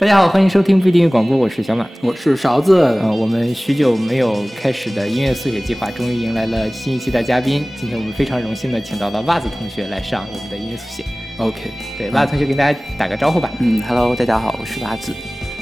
大家好，欢迎收听不一定乐广播，我是小马。我是勺子，呃，我们许久没有开始的音乐速写计划，终于迎来了新一期的嘉宾。今天我们非常荣幸的请到了袜子同学来上我们的音乐速写。OK，对，袜子同学跟大家打个招呼吧。嗯，Hello，大家好，我是袜子。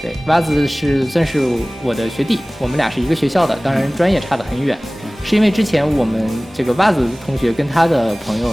对，袜子是算是我的学弟，我们俩是一个学校的，当然专业差得很远，是因为之前我们这个袜子同学跟他的朋友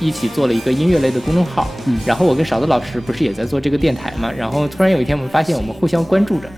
一起做了一个音乐类的公众号，嗯然后我跟勺子老师不是也在做这个电台嘛，然后突然有一天我们发现我们互相关注着，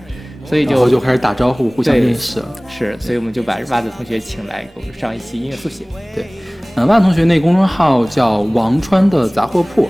所以就就开始打招呼，互相认识。是，所以我们就把袜子同学请来给我们上一期音乐速写。对嗯，袜子同学那公众号叫王川的杂货铺，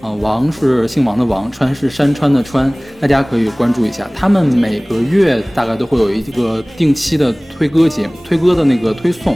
啊、王是姓王的王，川是山川的川，大家可以关注一下。他们每个月大概都会有一个定期的推歌节目，推歌的那个推送，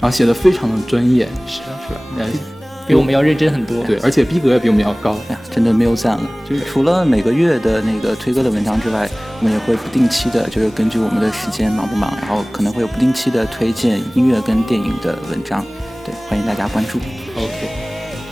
然后写的非常的专业，是是吧？呃比我们要认真很多。对，而且逼格也比我们要高。哎呀，真的没有赞了。就是除了每个月的那个推歌的文章之外，我们也会不定期的，就是根据我们的时间忙不忙，然后可能会有不定期的推荐音乐跟电影的文章。对，欢迎大家关注。OK，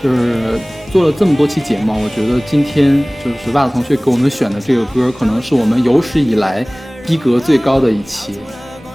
就是做了这么多期节目，我觉得今天就是袜子同学给我们选的这个歌，可能是我们有史以来逼格最高的一期，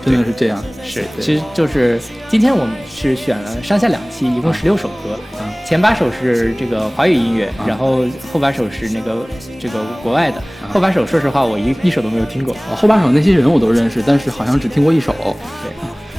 真的是这样。是，其实就是今天我们是选了上下两期，一共十六首歌，啊前八首是这个华语音乐，啊然后后八首是那个这个国外的。后八首说实话我一一首都没有听过。哦后八首那些人我都认识，但是好像只听过一首。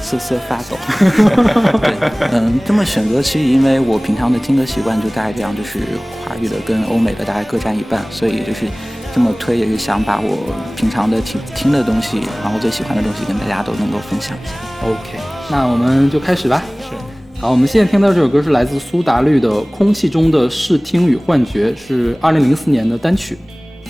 瑟瑟发抖。对，嗯，这么选择其实因为我平常的听歌习惯就大概这样，就是华语的跟欧美的大概各占一半，所以就是这么推也是想把我平常的听听的东西，然后最喜欢的东西跟大家都能够分享一下。OK，那我们就开始吧。是，好，我们现在听到这首歌是来自苏打绿的《空气中的视听与幻觉》，是二零零四年的单曲，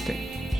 对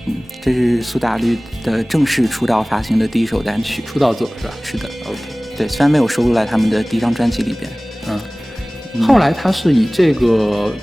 嗯，这是苏打绿的正式出道发行的第一首单曲。出道作是吧是的，？OK，对，虽然没有收录在他们的第一张专辑里边。嗯，后来他是以这个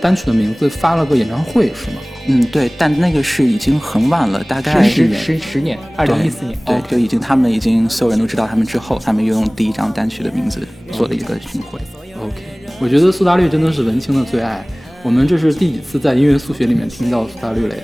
单曲的名字发了个演唱会是吗？嗯，对，但那个是已经很晚了，大概十十十十年，二零一四年。对，就已经他们已经所有人都知道他们之后，他们又用第一张单曲的名字做了一个巡回。OK，我觉得苏打绿真的是文青的最爱。我们这是第几次在音乐速学里面听到苏打绿了呀？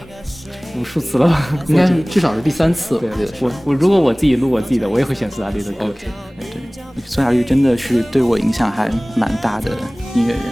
无数次了吧？应该至少是第三次，对。我我如果我自己录我自己的，我也会选苏打绿的歌。OK，对，苏打绿真的是对我影响还蛮大的音乐人。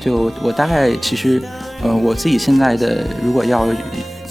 就我大概其实，呃，我自己现在的如果要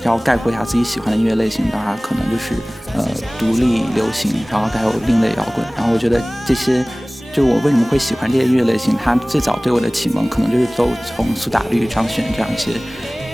要概括一下自己喜欢的音乐类型的话，可能就是呃独立流行，然后还有另类摇滚。然后我觉得这些，就我为什么会喜欢这些音乐类型，它最早对我的启蒙可能就是都从苏打绿、张悬这样一些，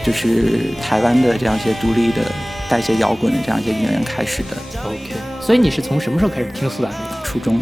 就是台湾的这样一些独立的带一些摇滚的这样一些音乐人开始的。OK，所以你是从什么时候开始听苏打绿？初中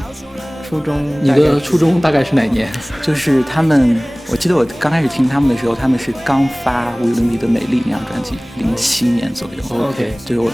初中？你的初中大概是哪年？就是他们，我记得我刚开始听他们的时候，他们是刚发《无与伦比的美丽》那张专辑，零七年左右。OK 就是我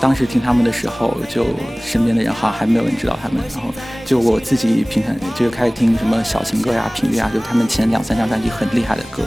当时听他们的时候，就身边的人好像还没有人知道他们，然后就我自己平常就开始听什么小情歌呀、频率啊，就是他们前两三张专辑很厉害的歌。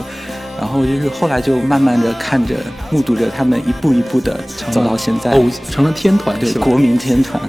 然后就是后来就慢慢的看着、目睹着他们一步一步的走到现在，偶成了天团？对国民天团。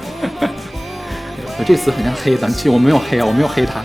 我这次很像黑咱，其实我没有黑啊，我没有黑他。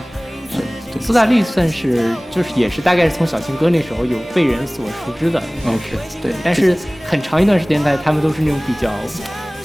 苏打绿算是就是也是大概是从小情歌那时候有被人所熟知的，OK，对，但是很长一段时间在他们都是那种比较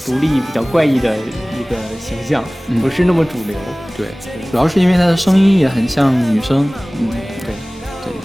独立、比较怪异的一个形象，嗯不是那么主流。对，主要是因为他的声音也很像女生。嗯，对，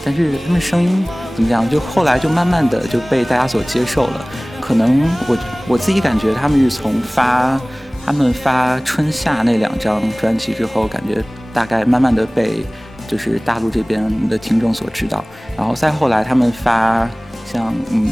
但是他们声音怎么讲，就后来就慢慢的就被大家所接受了。可能我我自己感觉他们是从发他们发春夏那两张专辑之后，感觉大概慢慢的被就是大陆这边的听众所知道。然后再后来他们发像嗯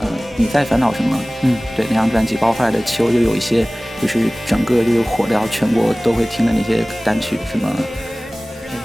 呃你在烦恼什么？嗯，对那张专辑，包括后来的秋，又有一些就是整个就是火掉全国都会听的那些单曲，什么。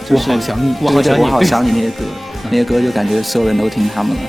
我好想你，我好想你我好想你那些歌，那些歌就感觉所有人都听他们了。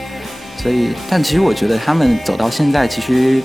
所以，但其实我觉得他们走到现在，其实，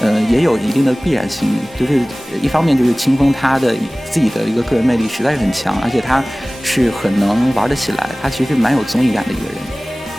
呃，也有一定的必然性。就是一方面就是清风他的自己的一个个人魅力实在是很强，而且他是很能玩得起来，他其实蛮有综艺感的一个人。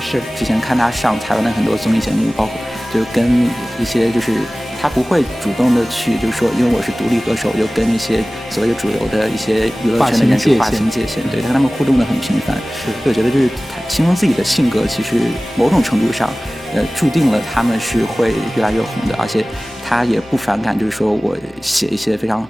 是之前看他上台湾的很多综艺节目，包括就跟一些就是台他不会主动的去，就是说，因为我是独立歌手，就跟一些所谓的主流的一些娱乐圈的人去划清界限，对，他跟他们互动的很频繁。是，我觉得就是他清风自己的性格，其实某种程度上，呃，注定了他们是会越来越红的，而且他也不反感，就是说我写一些非常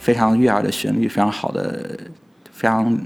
非常悦耳的旋律，非常好的，非常。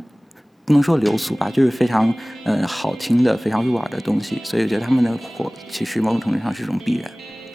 不能说流俗吧，就是非常嗯好听的、非常入耳的东西，所以我觉得他们的火其实某种程度上是一种必然。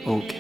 OK，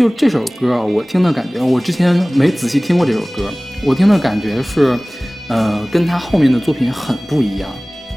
就这首歌啊，我听的感觉，我之前没仔细听过这首歌，我听的感觉是，呃，跟他后面的作品很不一样。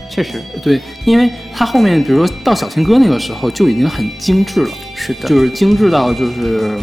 确实，对，因为他后面，比如说到小情歌那个时候就已经很精致了，是的，就是精致到就是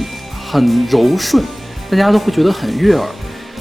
很柔顺，大家都会觉得很悦耳。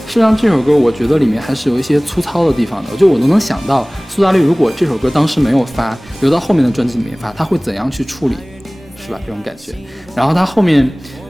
实际上这首歌，我觉得里面还是有一些粗糙的地方的。就我都能想到，苏打绿如果这首歌当时没有发，留到后面的专辑里面发，他会怎样去处理，是吧？这种感觉。然后他后面，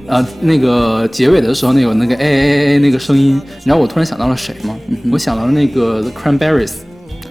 呃，那个结尾的时候，那有那个哎哎哎哎那个声音，你知道我突然想到了谁吗？我想到了那个 The Cranberries，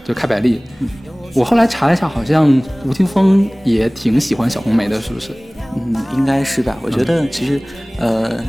就开百利。我后来查了一下，好像吴青峰也挺喜欢小红梅的，是不是？嗯，应该是吧。我觉得其实，呃。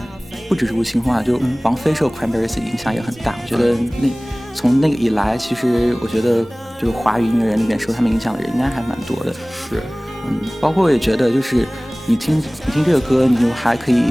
不只是吴青峰啊，就王菲受 Cranberries 影响也很大。我觉得那从那个以来，其实我觉得就是华语音乐人里面受他们影响的人应该还蛮多的。是，嗯，包括我也觉得，就是你听你听这个歌，你就还可以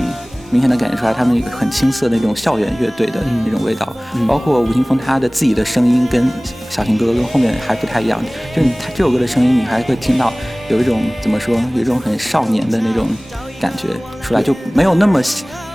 明显的感觉出来他们很青涩那种校园乐队的那种味道。包括吴青峰他的自己的声音跟小情歌跟后面还不太一样，就是他这首歌的声音，你还会听到有一种怎么说，有一种很少年的那种感觉出来，就没有那么。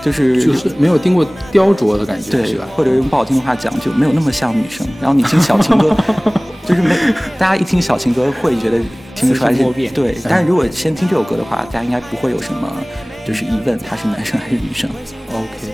就是就是没有经过雕琢的感觉，对，是吧？或者用不好听的话讲，就没有那么像女生。然后你听小情歌，就是没大家一听小情歌会觉得听不出来是，对。但是如果先听这首歌的话，大家应该不会有什么就是疑问，他是男生还是女生？OK。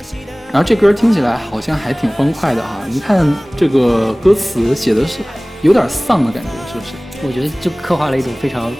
然后这歌听起来好像还挺欢快的哈，你看这个歌词写的是有点丧的感觉，是不是？我觉得就刻画了一种非常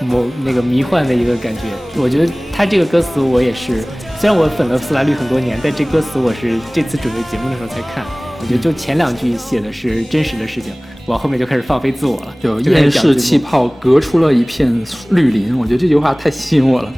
某那个迷幻的一个感觉。我觉得他这个歌词我也是。虽然我粉了苏打绿很多年，但这歌词我是这次准备节目的时候才看。我觉得就前两句写的是真实的事情，往后面就开始放飞自我了。就厌世气泡隔出了一片绿林，我觉得这句话太吸引我了。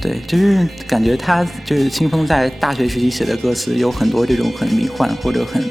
对，就是感觉他就是清风在大学时期写的歌词，有很多这种很迷幻或者很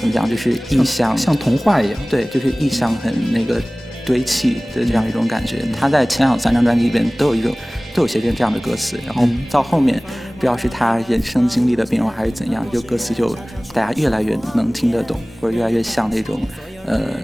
怎么讲，就是意象像童话一样。对，就是意象很那个堆砌的这样一种感觉。他在前两三张专辑里边都有一种。都有些这样的歌词，然后到后面，不知道是他人生经历的变化还是怎样，就歌词就大家越来越能听得懂，或者越来越像那种呃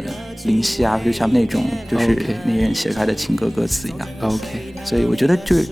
林夕啊，就像那种就是那些人写出来的情歌歌词一样。OK，所以我觉得就是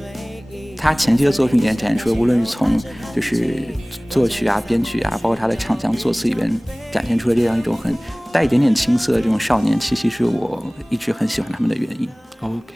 他前期的作品里面展现出，无论是从就是作曲啊、编曲啊，包括他的唱腔、作词里面展现出了这样一种很带一点点青涩的这种少年气息，是我一直很喜欢他们的原因。OK。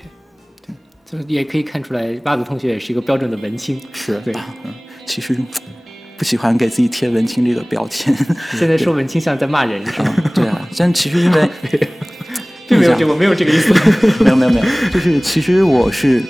也可以看出来，袜子同学也是一个标准的文青。是对，嗯，其实不喜欢给自己贴文青这个标签。现在说文青像在骂人是吗？对啊，但其实因为 并没有这，我没有这个意思。没有没有没有，就是其实我是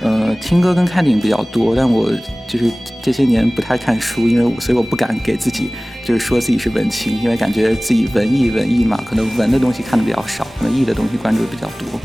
呃听歌跟看电影比较多，但我就是这些年不太看书，因为所以我不敢给自己就是说自己是文青，因为感觉自己文艺文艺嘛，可能文的东西看的比较少，可能艺的东西关注的比较多。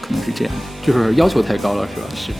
可能是这样，就是要求太高了，是吧？是。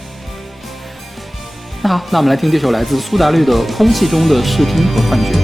那好，那我们来听这首来自苏打绿的《空气中的视听和幻觉》。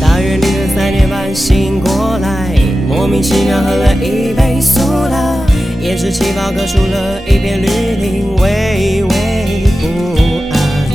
大约凌晨三点半醒过来，莫名其妙喝了一杯苏打，也是气泡割出了一片绿林，微微不安。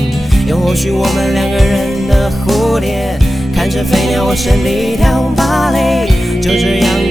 又或许我们两个人的蝴蝶，看着飞鸟，我身体跳芭蕾，就这样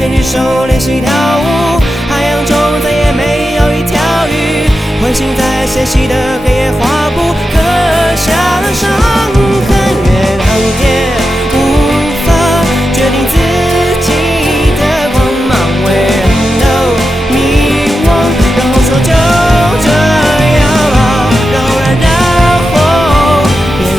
牵着手练习跳舞，海洋中再也没有一条鱼。唤醒在纤细的黑夜划过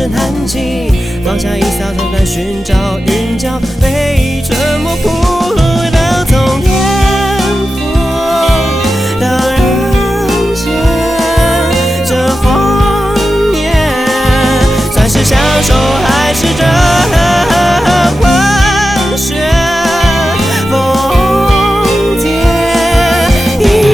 声叹气，放下一扫手段寻找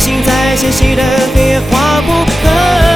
心，在纤细的黑夜划过，刻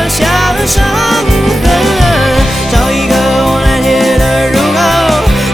下了伤痕。找一个往蓝天的入口，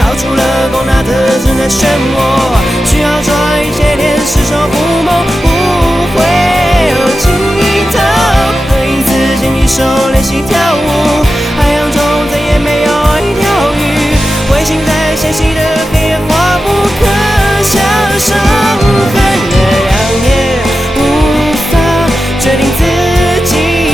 逃出了光大的人海漩涡，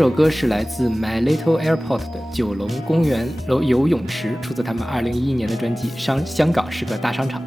首歌是来自 My Little Airport 的《九龙公园游游泳池》，出自他们二零一一年的专辑《商香港是个大商场》。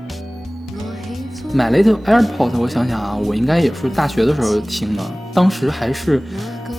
My Little Airport，我想想啊，我应该也是大学的时候听的，当时还是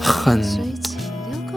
很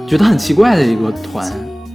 觉得很奇怪的一个团，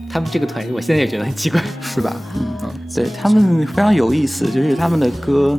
他们这个团，我现在也觉得很奇怪。是吧？嗯，对他们非常有意思，就是他们的歌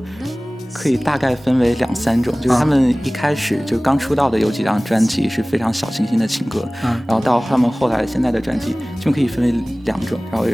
可以大概分为两三种，就是他们一开始就刚出道的有几张专辑是非常小清新的情歌，嗯然后到他们后来现在的专辑就可以分为两种，然后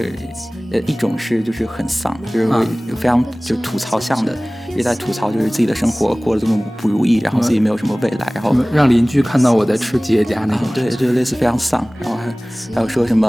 呃一种是就是很丧，就是非常就吐槽向的，也在吐槽就是自己的生活过得这么不如意，然后自己没有什么未来，然后让邻居看到我在吃吉野家那种。对，就类似非常丧，然后还还有说什么，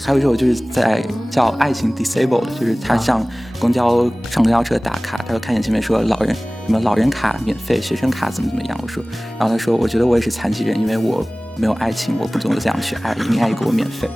还有一首就是在叫《爱情 Disabled》，就是他上公交上公交车打卡，他就看见前面说老人什么老人卡免费，学生卡怎么怎么样，我说，然后他说我觉得我也是残疾人，因为我没有爱情，我不懂得怎样去爱，你爱给我免费。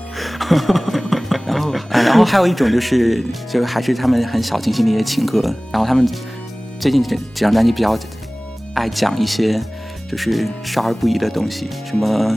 然后、啊，然后还有一种就是，就是还是他们很小清新的一些情歌，然后他们最近这几张专辑比较爱讲一些就是少儿不宜的东西，什么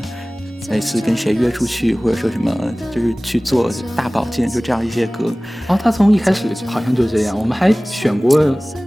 类似跟谁约出去，或者说什么就是去做大保健，就这样一些歌。哦，他从一开始好像就这样，我们还选过，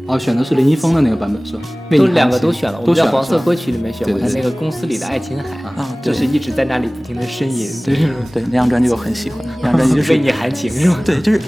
哦，选的是林一峰的那个版本是吧？都两个都选了，我都们在选黄色歌曲里面选过他那个公司里的爱琴海啊就是一直在那里不停的呻吟，对，对，那张专辑我很喜欢，那张专辑就是为你含情是吧？对，就是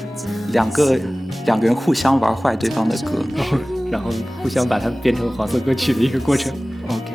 两个两个人互相玩坏对方的歌。然后互相把它变成黄色歌曲的一个过程。OK，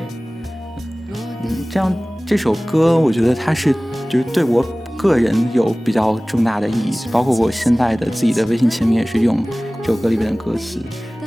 嗯，这样这首歌，我觉得它是就是对我个人有比较重大的意义，包括我现在的自己的微信签名也是用这首歌里面的歌词。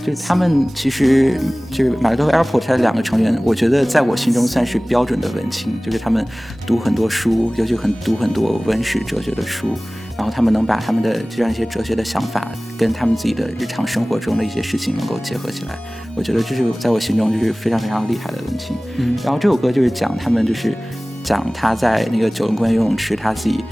就是他们其实就是 My Little Airport 它的两个成员，我觉得在我心中算是标准的文青，就是他们读很多书，尤其很读很多文史哲学的书，然后他们能把他们的这样一些哲学的想法跟他们自己的日常生活中的一些事情能够结合起来，我觉得这是在我心中就是非常非常厉害的文青。嗯然后这首歌就是讲他们就是讲他在那个九龙公园游泳池，他自己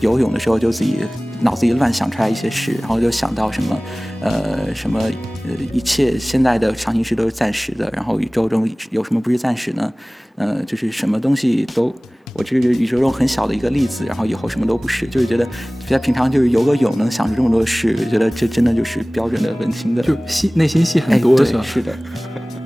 游泳的时候就自己脑子里乱想出来一些事，然后就想到什么呃什么呃一切现在的常心事都是暂时的，然后宇宙中有什么不是暂时呢？呃，就是什么东西都。我这是宇宙中很小的一个粒子，然后以后什么都不是，就是觉得在平常就是游个泳能想出这么多事，我觉得这真的就是标准的文青的，就戏内心戏哎很多，对是吧？是的，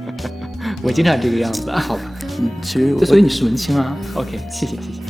我经常这个样子啊。好吧，嗯，其实所以你是文青啊？OK，谢谢谢谢。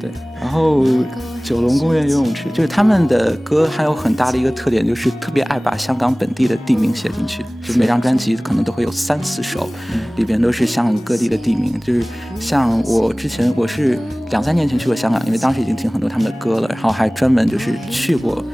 对，然后九龙公园游泳池，就是他们的歌还有很大的一个特点，就是特别爱把香港本地的地名写进去，就每张专辑可能都会有三四首，里边都是香港各地的地名。就是像我之前我是两三年前去过香港，因为当时已经听很多他们的歌了，然后还专门就是去过，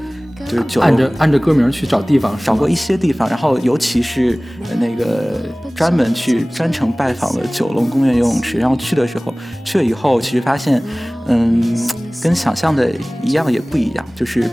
就是按着按着歌名去找地方，找过一些地方，然后尤其是呃那个专门去专程拜访了九龙公园游泳池，然后去的时候去了以后，其实发现，嗯，跟想象的一样也不一样，就是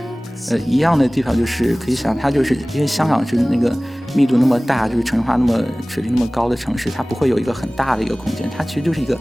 呃一样的地方就是可以想，它就是因为香港是那个密度那么大，就是城市化那么水平那么高的城市，它不会有一个很大的一个空间，它其实就是一个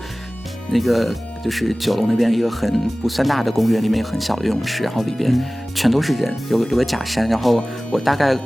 那个就是九龙那边一个很不算大的公园，里面有很小的游泳池，然后里边全都是人，有个有个假山，然后我大概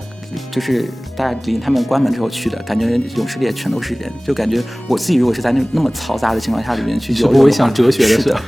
就是大概临他们关门之后去的，感觉泳池里也全都是人，就感觉我自己如果是在那那么嘈杂的情况下里面去是游泳想哲学的是的。是吧，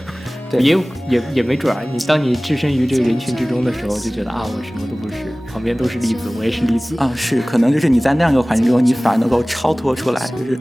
对也也也没准儿，你当你置身于这个人群之中的时候，就觉得啊，我什么都不是，旁边都是例子，我也是例子。啊，是，可能就是你在那样一个环境中，你反而能够超脱出来，就是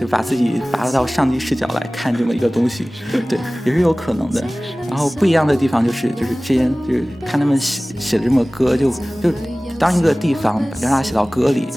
就把自己拔到上帝视角来看这么一个东西，对，也是有可能的。然后不一样的地方就是，就是之前就是看他们写写的这么歌，就就当一个地方让它写到歌里。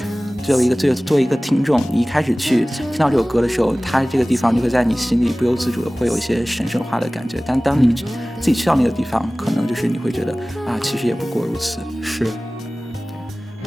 作为一个作为作为一个听众，你一开始去听到这首歌的时候，它这个地方就会在你心里不由自主的会有一些神圣化的感觉。但当你自己去到那个地方，可能就是你会觉得啊，其实也不过如此。是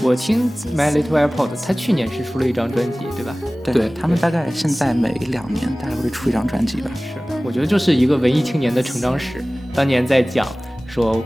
我听 My Little Airport，他去年是出了一张专辑，对吧？对对他们大概现在每两年大概会出一张专辑吧。是，我觉得就是一个文艺青年的成长史。当年在讲说，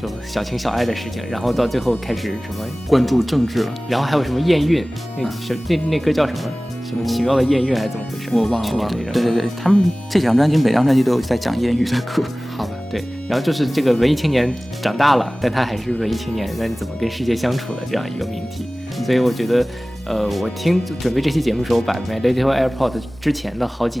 就小情小爱的事情，然后到最后开始什么，关注政治了，然后还有什么验孕，那什那那歌叫什么？什么奇妙的验孕还是怎么回事？我忘了去年忘了那张对对对，他们这几张专辑每张专辑都有在讲艳遇的歌。好吧，对，然后就是这个文艺青年长大了，但他还是文艺青年，那你怎么跟世界相处的这样一个命题？所以我觉得，呃，我听准备这期节目的时候，把 My Little Airport 之前的好几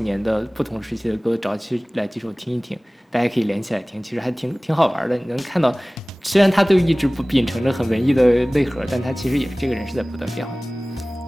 年的不同时期的歌找起来几首听一听，大家可以连起来听，其实还挺挺好玩的。你能看到，虽然他都一直不秉承着很文艺的内核，但他其实也是这个人是在不断变化的。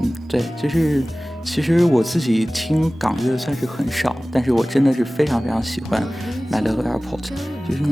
嗯，对，就是其实我自己听港乐算是很少，但是我真的是非常非常喜欢 My Little Airport，就是、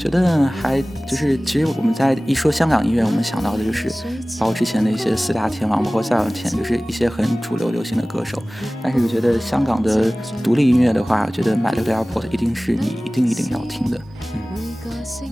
觉得还就是其实我们在一说香港音乐，我们想到的就是包括之前的一些四大天王，包括再往前就是一些很主流流行的歌手，但是我觉得香港的独立音乐的话，我觉得 My Little Airport 一定是你一定一定要听的。嗯。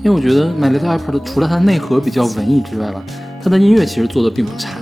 因为我觉得 My Little Airport 除了它的内核比较文艺之外吧，它的音乐其实做的并不差，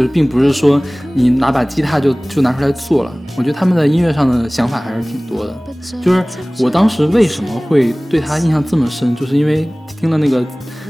就是并不是说你拿把吉他就就拿出来做了。我觉得他们在音乐上的想法还是挺多的。就是我当时为什么会对他印象这么深，就是因为听了那个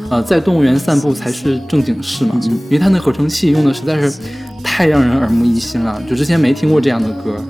呃在动物园散步才是正经事嘛，因为他那合成器用的实在是太让人耳目一新了，就之前没听过这样的歌，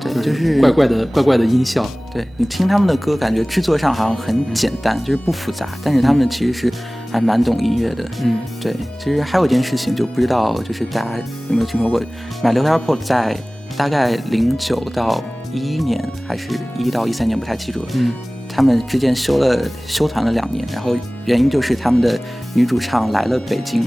对，就是怪怪的怪怪的音效。对你听他们的歌，感觉制作上好像很简单，就是不复杂，但是他们其实是还蛮懂音乐的。嗯，对，其实还有一件事情，就不知道就是大家有没有听说过，My Little Airport 在大概零九到一一年，还是一到一三年，不太记住了。嗯，他们之间休了休团了两年，然后原因就是他们的女主唱来了北京，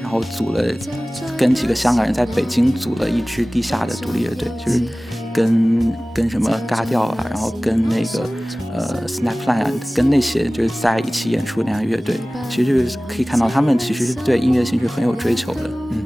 然后组了跟几个香港人在北京组了一支地下的独立乐队，就是跟跟什么嘎调啊，然后跟那个呃 Snapline 啊，跟那些就是在一起演出那样乐队，其实就是可以看到他们其实是对音乐性是很有追求的。嗯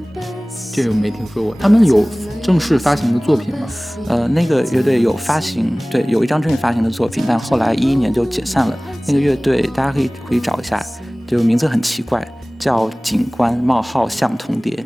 这个我没听说过。他们有正式发行的作品吗？呃，那个乐队有发行，对，有一张正式发行的作品，但后来一一年就解散了。那个乐队大家可以可以找一下，就名字很奇怪，叫景观冒号像通牒。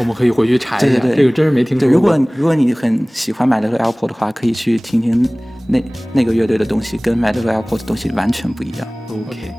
我们可以回去查一下，对对对这个真是没听过。如果如果你很喜欢 My Little Airport 的话，可以去听听那那个乐队的东西，跟 My Little Airport 的东西完全不一样。OK，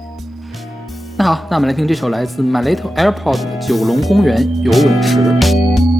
那好，那我们来听这首来自 My Little Airport 的《九龙公园游泳池》。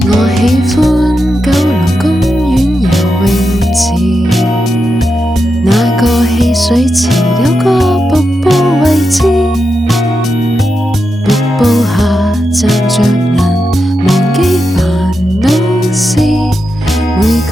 我喜欢九龙公园游泳池，那个汽水池有个瀑布位置，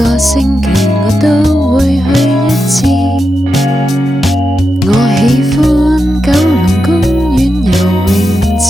个星期我都会去一次。我喜欢九龙公园游泳池。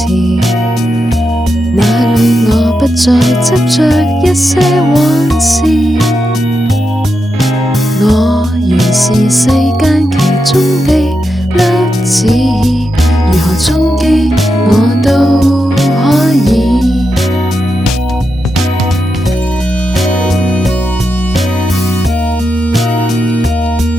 那里我不再执着一些往事，我如是细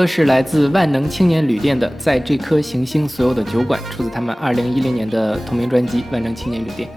歌是来自万能青年旅店的《在这颗行星所有的酒馆》，出自他们二零一零年的同名专辑《万能青年旅店》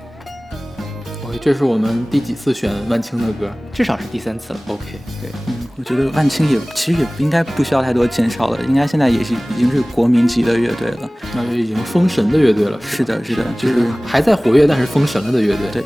，OK，这是我们第几次选万青的歌至少是第三次了。？OK，对，嗯，我觉得万青也其实也应该不需要太多介绍了，应该现在也是已经是国民级的乐队了。那就已经封神的乐队了。是的，是的，就就是是还在活跃，但是封神了的乐队。对，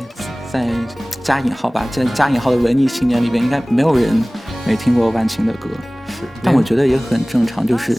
在加引号吧，在加引号的文艺青年里边，应该没有人没听过万青的歌。我觉得也很正常，就是，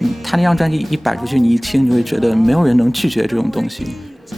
嗯，他那张专辑一摆出去，你一听，你会觉得没有人能拒绝这种东西。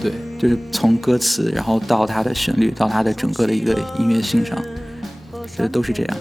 对，就是从歌词，然后到他的旋律，到他的整个的一个音乐性上，觉得都是这样。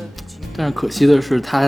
但是可惜的是，他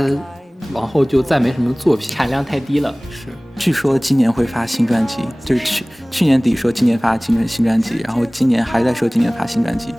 往后就再没什么作品。产量太低了。是，据说今年会发新专辑，就是去去年底说今年发新专新专辑，然后今年还在说今年发新专辑，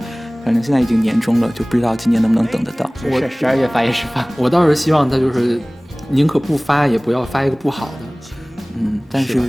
反正现在已经年终了，就不知道今年能不能等得到。没事，十二月发也是发。我倒是希望他就是宁可不发，也不要发一个不好的。嗯，但是是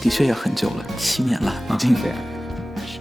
的确也很久了，七年了已经。对啊，是。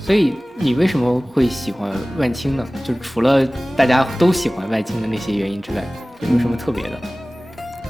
所以你为什么会喜欢万青呢？就是除了大家都喜欢万青的那些原因之外，有没有什么特别的？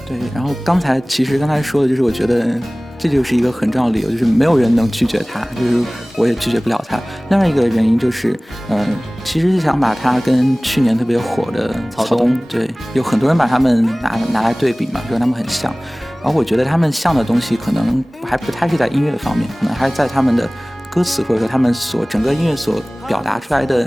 对，然后刚才其实刚才说的就是，我觉得这就是一个很重要的理由，就是没有人能拒绝他，就是我也拒绝不了他。另外一个原因就是，嗯、其实是想把他跟去年特别火的草东对，有很多人把他们拿拿来对比嘛，说他们很像。然后我觉得他们像的东西，可能还不太是在音乐方面，可能还是在他们的歌词或者说他们所整个音乐所表达出来的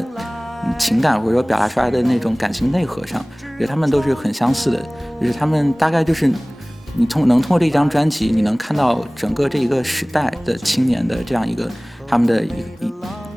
嗯情感，或者说表达出来的那种感情内核上，我觉得他们都是很相似的。就是他们大概就是你通能通过这张专辑，你能看到整个这一个时代的青年的这样一个他们的一一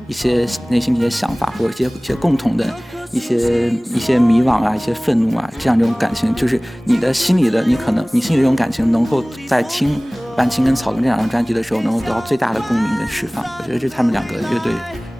一些内心的一些想法，或者一些一些共同的一些一些迷惘啊，一些愤怒啊，这样这种感情，就是你的心里的，你可能你心里这种感情，能够在听万青跟草东这两张专辑的时候，能够得到最大的共鸣跟释放。我觉得这是他们两个乐队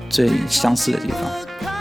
最相似的地方。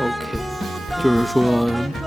OK，就是说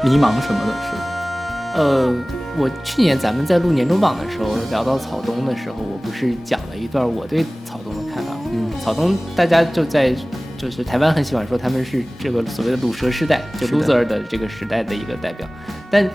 迷茫什么的，是吧。呃，我去年咱们在录年终榜的时候聊到草东的时候，我不是讲了一段我对草东的看法吗？嗯，草东大家就在就是台湾很喜欢说他们是这个所谓的卤蛇时代，就 loser 的这个时代的一个代表，但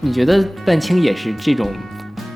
你觉得半青也是这种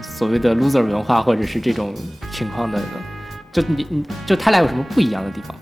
所谓的 loser 文化，或者是这种情况的呢？就你你就他俩有什么不一样的地方？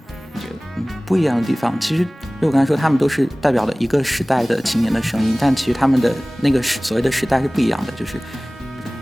不一样的地方，其实，因为我刚才说他们都是代表了一个时代的青年的声音，但其实他们的那个时所谓的时代是不一样的，就是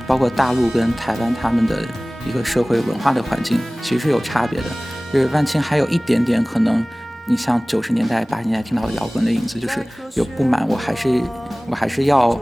包括大陆跟台湾他们的一个社会文化的环境其实是有差别的。就是万青还有一点点可能，你像九十年代、八十年代听到的摇滚的影子，就是有不满，我还是我还是要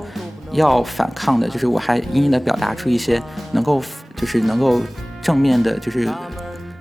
要反抗的，就是我还隐隐的表达出一些能够就是能够正面的，就是。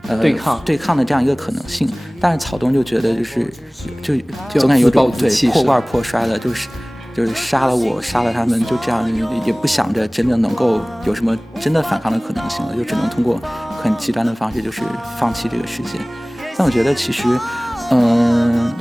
呃，对抗。对抗的这样一个可能性，但是草东就觉得就是就就总感觉有种对破罐破摔了，就是就是杀了我，杀了他们，就这样也不想着真的能够有什么真的反抗的可能性了，就只能通过很极端的方式，就是放弃这个世界。但我觉得其实，嗯、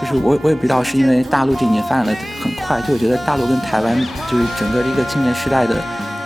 就是我我也不知道是因为大陆这几年发展的很快，就我觉得大陆跟台湾就是整个这个青年时代的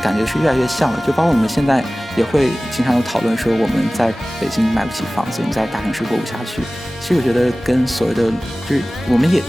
感觉是越来越像了。就包括我们现在也会经常有讨论说，我们在北京买不起房子，我们在大城市过不下去。其实我觉得跟所谓的就是我们也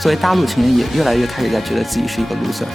作为大陆青年也越来越开始在觉得自己是一个 loser，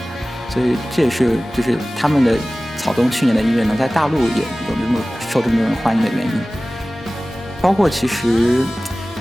所以这也是就是他们的草东去年的音乐能在大陆也有这么受这么多人欢迎的原因。包括其实，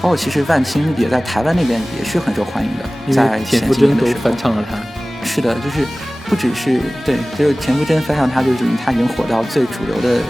包括其实万青也在台湾那边也是很受欢迎的，因在前几年的时候翻唱了他。是的，就是不只是对，就是田馥甄翻唱他，就证明他已经火到最主流的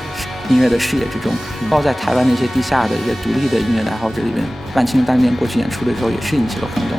音乐的视野之中。包括在台湾那些地下的一些独立的音乐爱好者里面，万青当年过去演出的时候也是引起了轰动。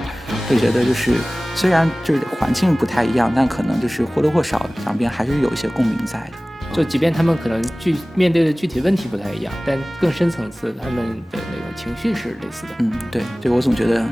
会觉得就是虽然就是环境不太一样，但可能就是或多或少两边还是有一些共鸣在的。就即便他们可能具面对的具体问题不太一样，但更深层次他们的那个情绪是类似的。嗯，对，对我总觉得，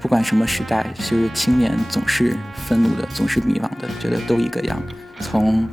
不管什么时代，就是青年总是愤怒的，总是迷茫的，觉得都一个样。从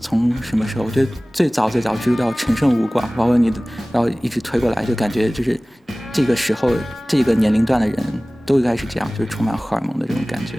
从什么时候？我觉得最早最早知道陈胜吴广，包括你的，然后一直推过来，就感觉就是这个时候这个年龄段的人都应该是这样，就是充满荷尔蒙的这种感觉。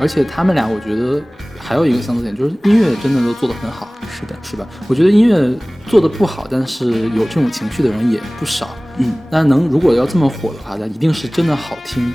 而且他们俩，我觉得还有一个相似点，就是音乐真的都做得很好，是的，是吧？我觉得音乐做得不好，但是有这种情绪的人也不少。嗯，那能如果要这么火的话，那一定是真的好听。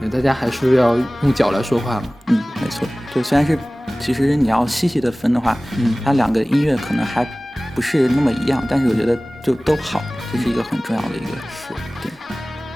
对大家还是要用脚来说话嘛。嗯，没错。就虽然是，其实你要细细的分的话，嗯它两个音乐可能还不是那么一样，但是我觉得就都好，这是一个很重要的一个是点。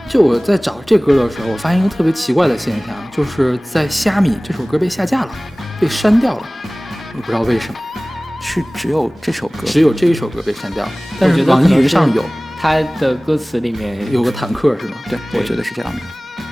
就我在找这歌的时候，我发现一个特别奇怪的现象，就是在虾米这首歌被下架了，被删掉了，我不知道为什么，是只有这首歌，只有这一首歌被删掉了，但我是网易云上有它的歌词里面有个坦克是吗？对，对我觉得是这样的。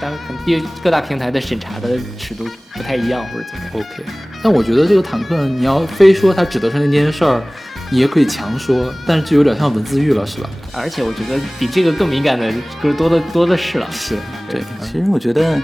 当然可能因为各大平台的审查的尺度不太一样，或者怎么样。OK，但我觉得这个坦克，你要非说它指的是那件事儿，你也可以强说，但是就有点像文字狱了，是吧？而且我觉得比这个更敏感的歌多的多的是了。是，对，其实我觉得，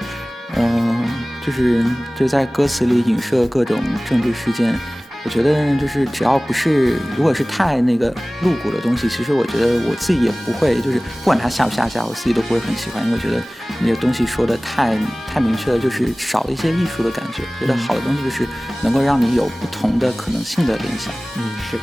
嗯、就是就在歌词里影射各种政治事件。我觉得就是只要不是，如果是太那个露骨的东西，其实我觉得我自己也不会，就是不管它下不下架，我自己都不会很喜欢，因为我觉得那些东西说的太太明确了，就是少了一些艺术的感觉。觉得好的东西就是能够让你有不同的可能性的联想。嗯，是。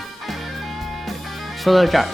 说到这儿，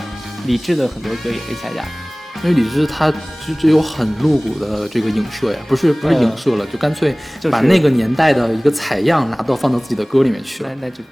李志的很多歌也被下架了。因为李志他就只有很露骨的这个影射呀，不是不是影射了，就干脆就把那个年代的一个采样拿到放到自己的歌里面去了那。那就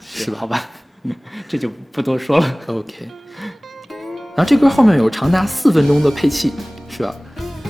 是吧？好吧，这就不多说了。OK，然后这歌后面有长达四分钟的配器，是吧？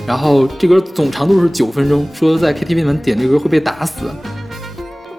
然后这歌总长度是九分钟，说在 KTV 里面点这歌会被打死。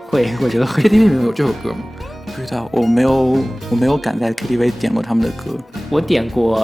会，我觉得会。KTV 里面有这首歌吗？不知道，我没有，我没有敢在 KTV 点过他们的歌。我点过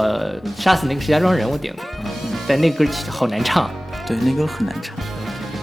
《杀死那个石家庄人》，我点过，嗯但那歌其实好难唱。对，那歌很难唱。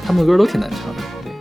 他们的歌都挺难唱的，对，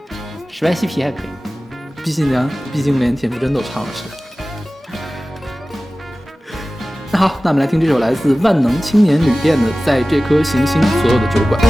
十万嬉皮还可以。毕竟连毕竟连田馥甄都唱了是吧。那好，那我们来听这首来自万能青年旅店的《在这颗行星所有的酒馆》。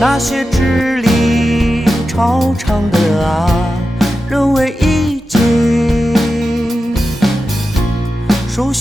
那些支离超长的啊，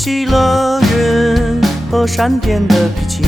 起了云和闪电的脾气，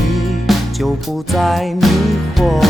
就不再迷惑，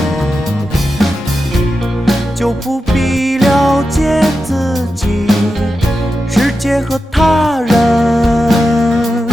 就不必了解自己、世界和他人。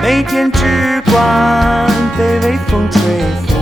每天只管被微风吹拂，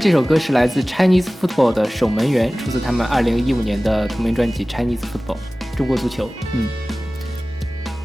这首歌是来自 Chinese Football 的《守门员》，出自他们二零一五年的同名专辑《Chinese Football》中国足球。嗯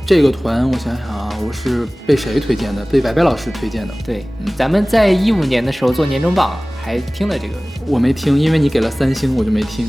这个团我想想啊，我是被谁推荐的？被白白老师推荐的。对，咱们在一五年的时候做年终榜还听了这个，我没听，因为你给了三星，我就没听。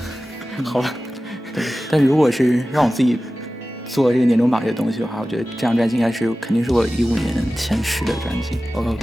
好吧，但如果是让我自己做这个年终榜这个东西的话，我觉得这张专辑应该是肯定是我一五年前十的专辑。OK，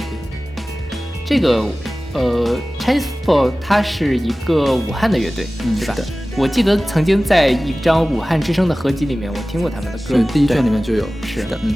这个呃 Chinese Football 它是一个武汉的乐队，嗯对吧是的？我记得曾经在一张武汉之声的合集里面，我听过他们的歌对，。第一卷里面就有。是的嗯，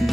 嗯，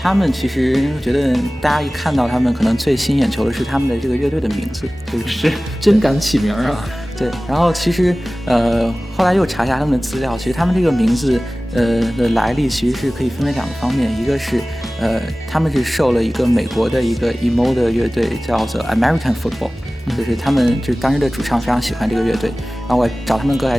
他们其实我觉得大家一看到他们，可能最吸引眼球的是他们的这个乐队的名字，就是真敢起名儿啊！对，然后其实呃，后来又查一下他们的资料，其实他们这个名字呃的来历其实是可以分为两个方面，一个是呃他们是受了一个美国的一个 emo 的乐队叫做 American Football，就是他们就是当时的主唱非常喜欢这个乐队，然后我找他们歌来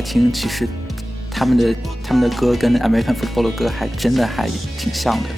听，其实他们的他们的歌跟 American Football 的歌还真的还挺像的。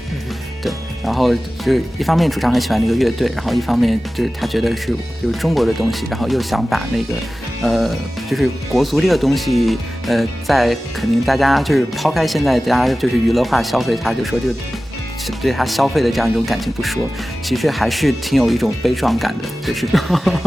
对，然后就是一方面主唱很喜欢那个乐队，然后一方面就是他觉得是就是中国的东西，然后又想把那个呃就是国足这个东西，呃，在肯定大家就是抛开现在大家就是娱乐化消费它，就说这个是对他消费的这样一种感情不说，其实还是挺有一种悲壮感的，就是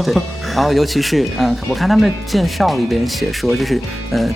对，然后尤其是嗯，我看他们的介绍里边写说就是呃。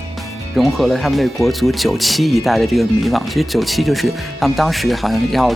融合了他们对国足九七一代的这个迷惘。其实九七就是他们当时好像要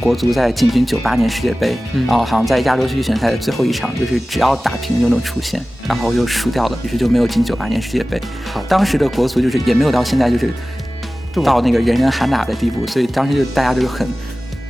国足在进军九八年世界杯，然后好像在亚洲区预选赛的最后一场，就是只要打平就能出线，然后又输掉了，于是就没有进九八年世界杯。好当时的国足就是也没有到现在就是到那个人人喊打的地步，所以当时就大家就是很。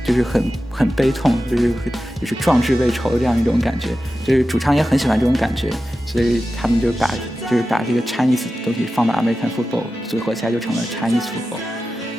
就是很很悲痛，就是就是壮志未酬的这样一种感觉，就是主唱也很喜欢这种感觉，所以他们就把就是把这个 Chinese 东西放到 American football 组合起来就成了 Chinese football。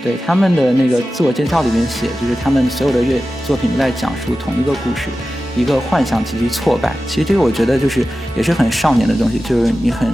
对他们的那个自我介绍里面写，就是他们所有的乐作品都在讲述同一个故事，一个幻想及其挫败。其实这个我觉得就是也是很少年的东西，就是你很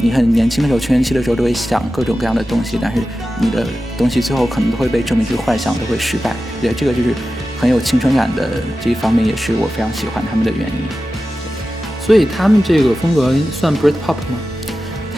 你很年轻的时候，青春期的时候都会想各种各样的东西，但是你的东西最后可能都会被证明是幻想，都会失败。对，这个就是很有青春感的这一方面，也是我非常喜欢他们的原因。所以他们这个风格算 Britpop 吗？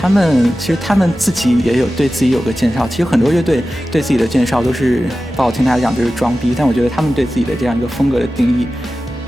他们其实他们自己也有对自己有个介绍，其实很多乐队对自己的介绍都是不好听来讲就是装逼，但我觉得他们对自己的这样一个风格的定义，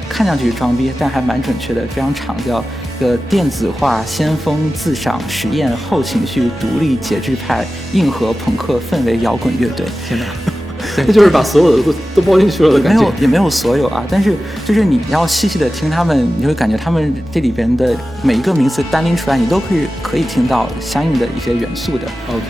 看上去是装逼，但还蛮准确的，非常长，叫一个电子化先锋自赏实验后情绪独立节制派硬核朋克氛围摇滚乐队。天哪，这就是把所有的都都包进去了的感觉。没有也没有所有啊，但是就是你要细细的听他们，你会感觉他们这里边的每一个名词单拎出来，你都可以可以听到相应的一些元素的。OK，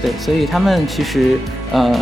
对，所以他们其实呃，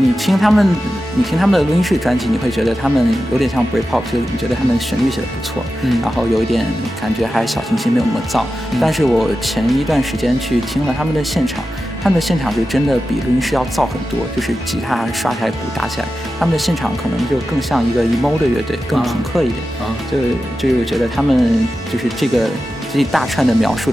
你听他们，你听他们的录音室专辑，你会觉得他们有点像 Britpop，就是你觉得他们旋律写的不错，嗯然后有一点感觉还小清新，没有那么燥。但是我前一段时间去听了他们的现场，他们的现场就真的比录音室要燥很多，就是吉他刷起来，鼓打起来，他们的现场可能就更像一个 emo 的乐队，更啊朋克一点。啊，就就是觉得他们就是这个这一大串的描述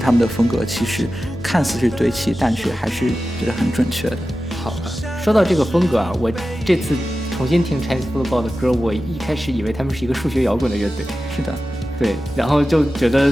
他们的风格，其实看似是对齐，但是还是觉得很准确的。好了，说到这个风格啊，我这次重新听 Chinese Football 的歌，我一开始以为他们是一个数学摇滚的乐队，是的，对，然后就觉得，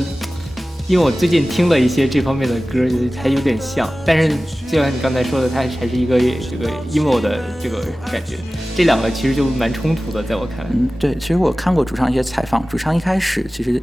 因为我最近听了一些这方面的歌，就是还有点像，但是就像你刚才说的，它还是一个这个 emo 的这个感觉，这两个其实就蛮冲突的，在我看来。嗯，对，其实我看过主唱一些采访，主唱一开始其实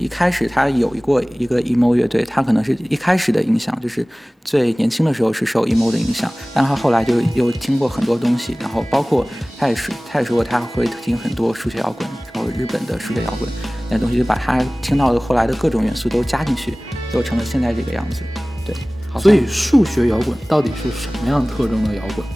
一开始他有过一个 emo 乐队，他可能是一开始的影响就是最年轻的时候是受 emo 的影响，但他后来就又听过很多东西，然后包括他也是他也说过他会听很多数学摇滚，然后日本的数学摇滚那东西，就把他听到的后来的各种元素都加进去，就成了现在这个样子。对，好所以数学摇滚到底是什么样特征的摇滚？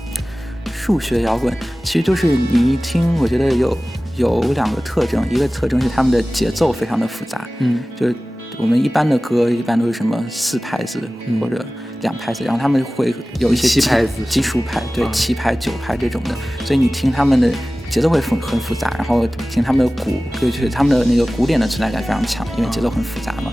数学摇滚其实就是你一听，我觉得有有两个特征，一个特征是他们的节奏非常的复杂，嗯，就是我们一般的歌一般都是什么四拍子嗯或者两拍子，然后他们会有一些奇七拍子。奇数拍，对啊，七拍九拍这种的，所以你听他们的节奏会很很复杂，然后听他们的鼓，就是他们的那个鼓点的存在感非常强，因为节奏很复杂嘛。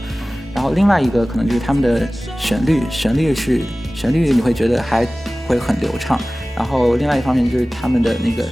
然后另外一个可能就是他们的旋律，旋律是旋律，你会觉得还会很流畅。然后另外一方面就是他们的那个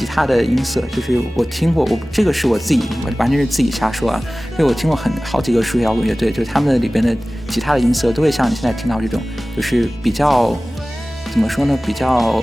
吉他的音色，就是我听过，我这个是我自己完完全是自己瞎说啊，因为我听过很好几个数学摇滚乐队，就是他们的里边的吉他的音色都会像你现在听到这种，就是比较怎么说呢，比较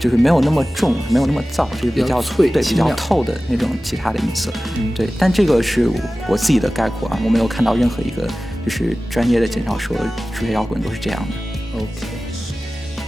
就是没有那么重，没有那么燥，就是比比较脆对比较透的那种吉他的音色。嗯，对，但这个是我自己的概括啊，我没有看到任何一个就是专业的介绍说数学摇滚都是这样的。OK，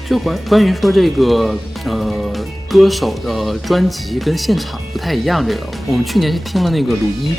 就关关于说这个呃歌手的专辑跟现场不太一样，这个我们去年是听了那个鲁一，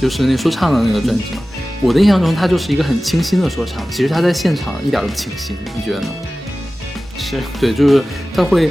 就是那说唱的那个专辑嘛。我的印象中，他就是一个很清新的说唱，其实他在现场一点都不清新，你觉得呢？是，对，就是他会，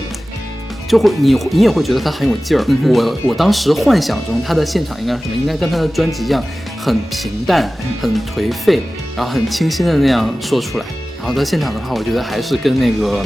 就会你你也会觉得他很有劲儿。嗯我我当时幻想中他的现场应该是什么？应该跟他的专辑一样，很平淡、很颓废，然后很清新的那样说出来。然后在现场的话，我觉得还是跟那个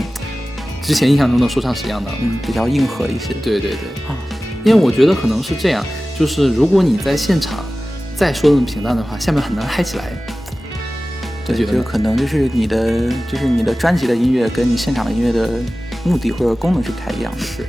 之前印象中的说唱是一样的。嗯，比较硬核一些。对对对，啊，因为我觉得可能是这样，就是如果你在现场再说那么平淡的话，下面很难嗨起来。对，就可能就是你的，就是你的专辑的音乐跟你现场的音乐的目的或者功能是不太一样的。是，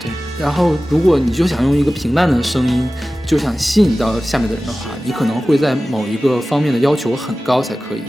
对。然后，如果你就想用一个平淡的声音，就想吸引到下面的人的话，你可能会在某一个方面的要求很高才可以。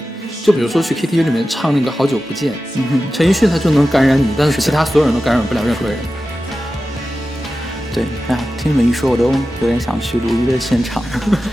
就比如说去 KTV 里面唱那个《好久不见》，陈奕迅他就能感染你，但是其他所有人都感染不了任何人。对，哎呀，听你们一说，我都有点想去鲁豫的现场，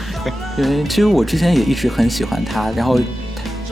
因为其实我之前也一直很喜欢他，然后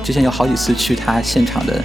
之前有好几次去他现场的，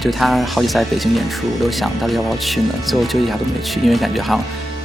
就他好几次来北京演出，我都想到底要不要去呢，最后纠结一下都没去，因为感觉好像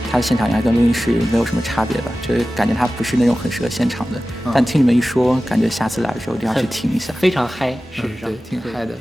他的现场应该跟录音室没有什么差别吧，就是感觉他不是那种很适合现场的。嗯但听你们一说，感觉下次来的时候一定要去听一下。非常嗨，事实上嗯对，挺嗨的。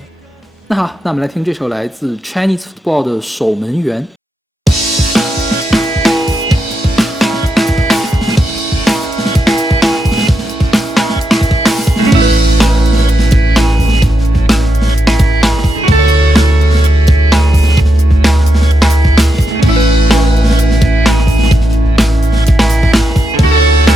那好，那我们来听这首来自 Chinese Football 的《守门员》。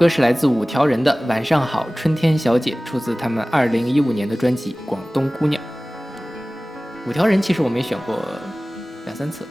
歌是来自五条人的《晚上好，春天小姐》，出自他们二零一五年的专辑《广东姑娘》。五条人其实我们也选过两三次，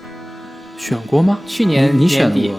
选过吗？去年你你选年底过，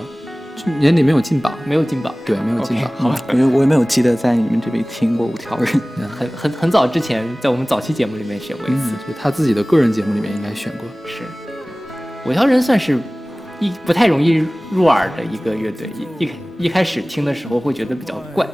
去年底没有进榜，没有进榜，对，没有进榜。好吧，因为我也没有记得在你们这边听过五条人。很很很早之前在我们早期节目里面选过一次，嗯，就他自己的个人节目里面应该选过。是五条人算是一不太容易入耳的一个乐队，一一一开始听的时候会觉得比较怪，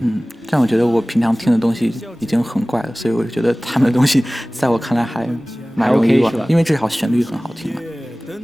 嗯，但我觉得我平常听的东西已经很怪了，所以我就觉得他们的东西在我看来还蛮容易还 OK，入耳是吧因为至少旋律很好听嘛，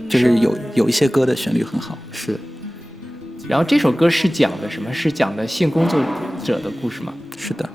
就是有有一些歌的旋律很好。是，然后这首歌是讲的什么？是讲的性工作者的故事吗？是的，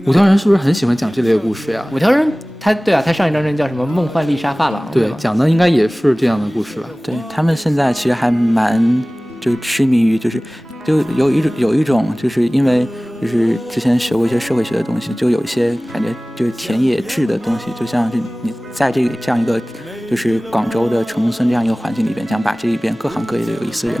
五条人是不是很喜欢讲这类的故事呀？五条人他对啊，他上一张专辑叫什么《梦幻丽莎发廊》对，讲的应该也是这样的故事吧？对他们现在其实还蛮就痴迷于就是就有一种有一种就是因为就是之前学过一些社会学的东西，就有一些感觉就是田野制的东西，就像是你在这个这样一个就是广州的城中村这样一个环境里边，想把这里边各行各业的有意思的人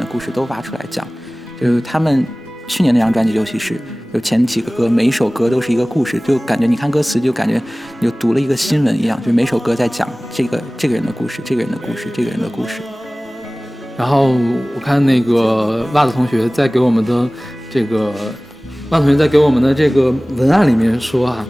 的故事都挖出来讲。就是他们去年那张专辑，尤其是有前几个歌，每一首歌都是一个故事，就感觉你看歌词就感觉你就读了一个新闻一样，就每首歌在讲这个这个人的故事，这个人的故事，这个人的故事。然后我看那个袜子同学在给我们的这个袜子同学在给我们的这个文案里面说啊，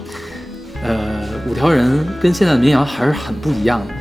呃，五条人跟现在的民谣还是很不一样的，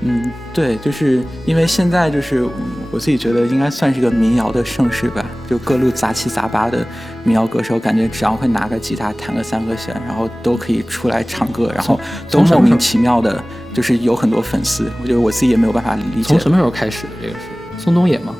嗯，对，就是因为现在就是嗯我自己觉得应该算是个民谣的盛世吧，就各路杂七杂八的民谣歌手，感觉只要会拿个吉他弹个三和弦，然后都可以出来唱歌，然后都莫名其妙的，就是有很多粉丝，我觉得我自己也没有办法理解从。什么时候开始的？这个是宋冬野吗？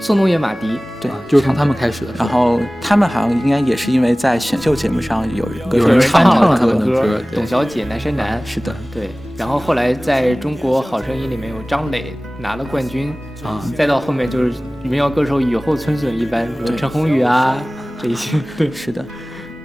宋冬野、马迪，对啊，就是从他们开始的。然后他们好像应该也是因为在选秀节目上有歌手有人翻唱了他们的歌对。董小姐、南山南，是的，对，然后后来在中国好声音里面有张磊拿了冠军，啊，再到后面就是民谣歌手雨后春笋一般，比如对。陈鸿宇啊这一些，对，是的，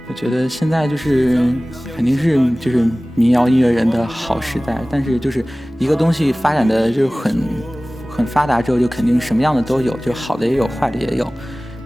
我觉得现在就是肯定是就是民谣音乐人的好时代，但是就是一个东西发展的就很很发达之后，就肯定什么样的都有，就好的也有，坏的也有。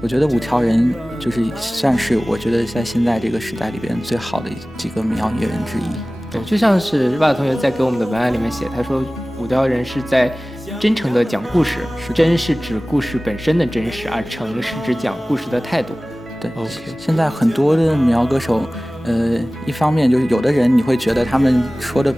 我觉得五条人就是算是我觉得在现在这个时代里边最好的几个民谣音乐人之一。对，就像是袜子同学在给我们的文案里面写，他说五条人是在真诚的讲故事，是真是指故事本身的真实，而诚是指讲故事的态度。对 OK 现在很多的民谣歌手，呃，一方面就是有的人你会觉得他们说的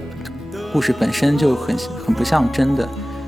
故事本身就很很不像真的，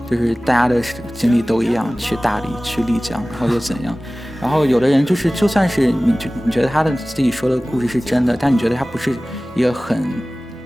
就是大家的经历都一样，去大理，去丽江，然后又怎样？然后有的人就是就算是你觉你觉得他的自己说的故事是真的，但你觉得他不是一个很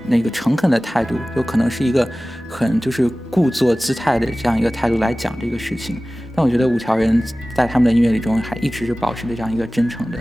那个诚恳的态度，有可能是一个很就是故作姿态的这样一个态度来讲这个事情。但我觉得五条人在他们的音乐里中还一直是保持着这样一个真诚的。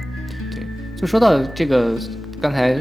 对，就说到这个，刚才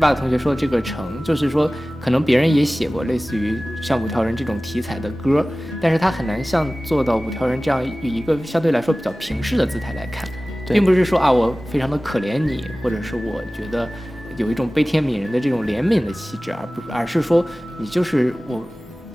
袜子同学说的这个成，就是说可能别人也写过类似于像五条人这种题材的歌，但是他很难像做到五条人这样以一个相对来说比较平视的姿态来看，并不是说啊我非常的可怜你，或者是我觉得有一种悲天悯人的这种怜悯的气质，而不而是说你就是我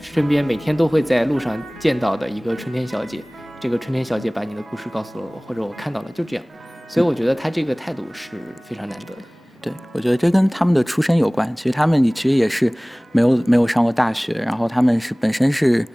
身边每天都会在路上见到的一个春天小姐。这个春天小姐把你的故事告诉了我，或者我看到了，就这样。所以我觉得他这个态度是非常难得的。对，我觉得这跟他们的出身有关。其实他们其实也是没有没有上过大学，然后他们是本身是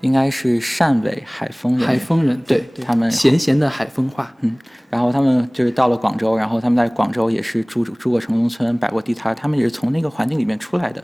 应该是汕尾海丰人，海丰人，对他们咸咸的海丰话，嗯，然后他们就是到了广州，然后他们在广州也是住住过城中村，摆过地摊，他们也是从那个环境里面出来的，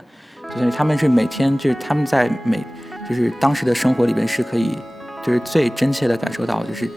就是他们是每天就是他们在每就是当时的生活里边是可以就是最真切的感受到就是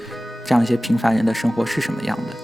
这样一些平凡人的生活是什么样的。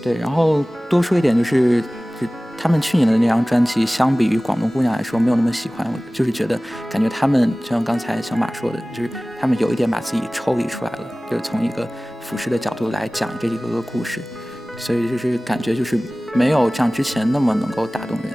对，然后多说一点就是，就他们去年的那张专辑，相比于《广东姑娘》来说，没有那么喜欢。我就是觉得，感觉他们就像刚才小马说的，就是他们有一点把自己抽离出来了，就是从一个俯视的角度来讲这一个个故事，所以就是感觉就是没有像之前那么能够打动人。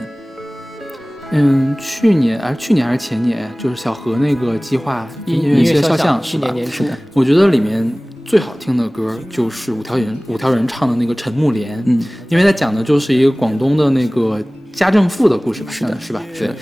嗯，去年还是去年还是前年，就是小何那个计划音乐乐肖像是吧去年年初，我觉得里面最好听的歌就是五条人五条人唱的那个《陈木莲》，嗯，因为他讲的就是一个广东的那个家政妇的故事吧，是的是吧？是的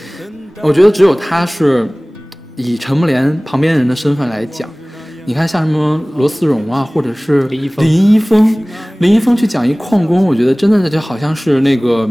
对，我觉得只有他是以陈木莲旁边人的身份来讲，你看像什么罗思荣啊，或者是林一峰林一峰，林一峰去讲一矿工，我觉得真的就好像是那个。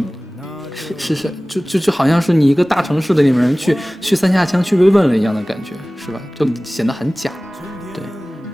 是是是，就就就好像是你一个大城市的里面人去去三下乡去慰问了一样的感觉，是吧？就显得很假。对，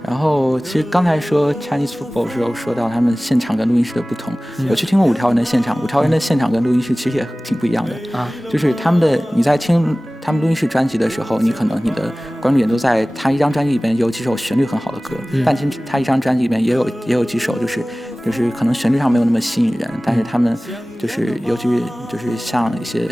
然后其实刚才说 Chinese football 时候说到他们现场跟录音室的不同，我去听过五条人的现场，五条人的现场跟录音室其实也挺不一样的。啊，就是他们的你在听他们录音室专辑的时候，你可能你的关注点都在他一张专辑里边有几首旋律很好的歌，但其实他一张专辑里边也有也有几首就是就是可能旋律上没有那么吸引人，但是他们就是尤其是就是像一些。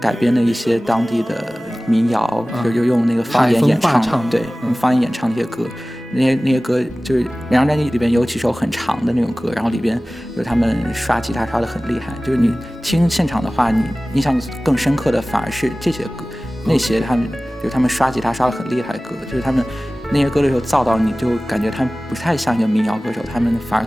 改编的一些当地的民谣，就就用那个方言演唱，唱对，嗯。用方言演唱那些歌，那些那些歌就是两张专辑里边有几首很长的那种歌，然后里边有他们刷吉他刷的很厉害，就是你听现场的话，你印象更深刻的反而是这些歌，那些他们就是他们刷吉他刷的很厉害的歌，就是他们那些歌的时候造到你就感觉他们不太像一个民谣歌手，他们反而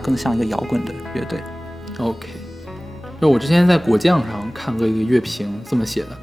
更像一个摇滚的乐队。OK，就我之前在果酱上看过一个乐评，这么写的：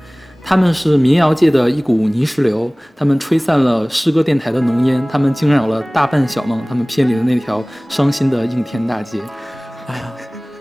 他们是民谣界的一股泥石流，他们吹散了诗歌电台的浓烟，他们惊扰了大半小梦，他们偏离了那条伤心的应天大街。哎呀，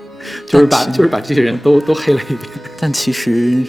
就是把就是把这些人都 都黑了一遍。但其实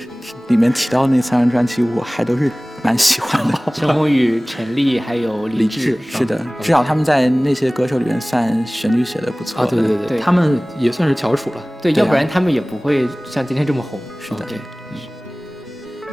里面提到那三张专辑，我还都是蛮喜欢的。陈鸿宇、陈粒还有李志，是的，至少他们在那些歌手里面算旋律写的不错啊，对对对对他们也算是翘楚了。对，对啊要不然他们也不会像今天这么红。是的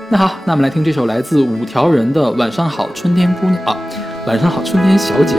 那好，那我们来听这首来自五条人的《晚上好，春天姑娘》啊，《晚上好，春天小姐》。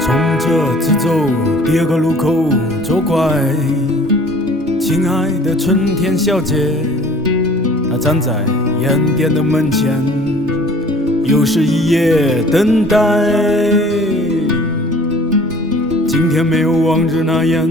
从这直走，第二个路口左拐。亲爱的春天小姐，她站在烟店的门前，又是一夜等待。今天没有往日那样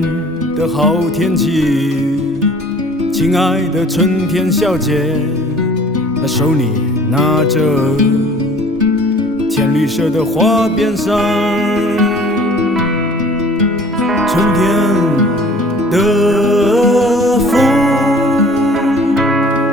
的好天气，亲爱的春天小姐，他手里拿着浅绿色的花边伞，春天的风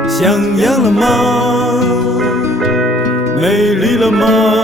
像样了吗？美丽了吗？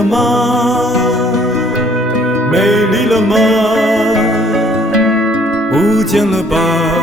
了吗？美丽了吗？不见了吧？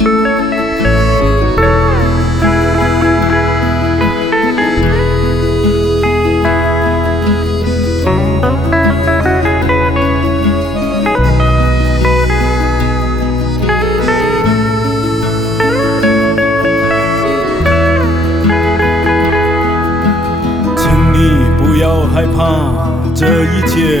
这一切，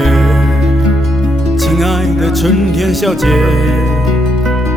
亲爱的春天小姐，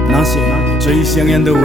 那些最香艳的吻，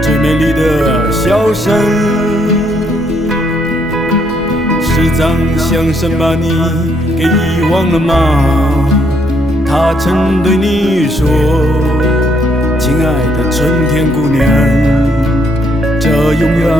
最美丽的笑声，是张相声把你给遗忘了吗？他曾对你说，亲爱的春天姑娘。这永远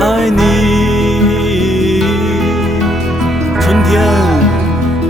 爱你。天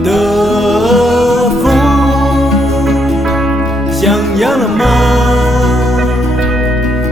的风像样了吗？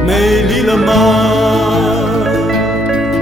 美丽了吗？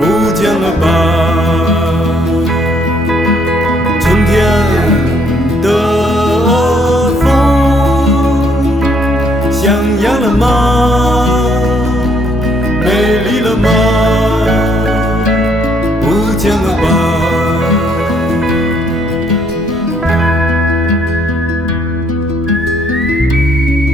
不见了吧？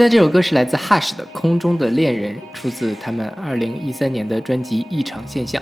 现在这首歌是来自 Hush 的《空中的恋人》，出自他们二零一三年的专辑《异常现象》。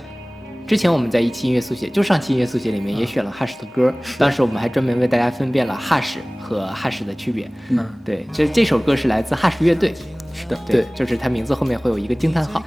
之前我们在一期音乐速写，就上期音乐速写里面也选了 Hush 的歌，当时我们还专门为大家分辨了 Hush 和 Hush 的区别。嗯，对，这这首歌是来自 Hush 乐队，是的，对对，就是他名字后面会有一个惊叹号。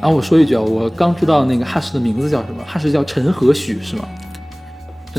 然后我说一句啊，我刚知道那个 Hush 的名字叫什么，Hush 叫陈和许是吗？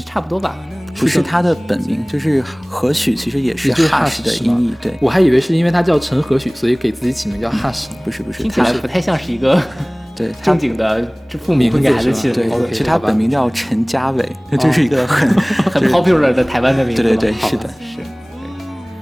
差不多吧，不是他的本名，就是何许，其实也是 Hush 的音译，对，我还以为是因为他叫陈何许，所以给自己起名叫 Hush 呢。不是不是，听起来不太像是一个 对正经的这父母会给孩子起的对名字，其实他本名叫陈家伟，那 就是一个很 很 popular 的台湾的名字。对对对，是的，是。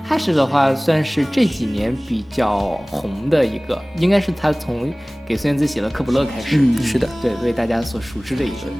哈士的话，算是这几年比较红的一个，应该是他从给孙燕姿写了《科普勒》开始，嗯，是的，对，为大家所熟知的一个人。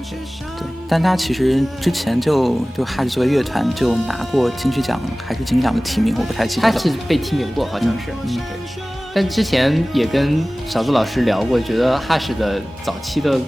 对。但他其实之前就就哈士作为乐团就拿过金曲奖还是金曲奖的提名，我不太记得了。他是被提名过，好像是，嗯，对。但之前也跟勺子老师聊过，觉得哈士的早期的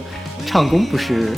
唱功不是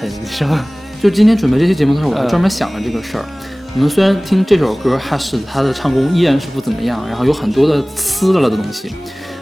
很什么，就今天准备这期节目的时候，我还呃专门想了这个事儿。我们虽然听这首歌，Hush 他的唱功依然是不怎么样，然后有很多的呲了了的东西。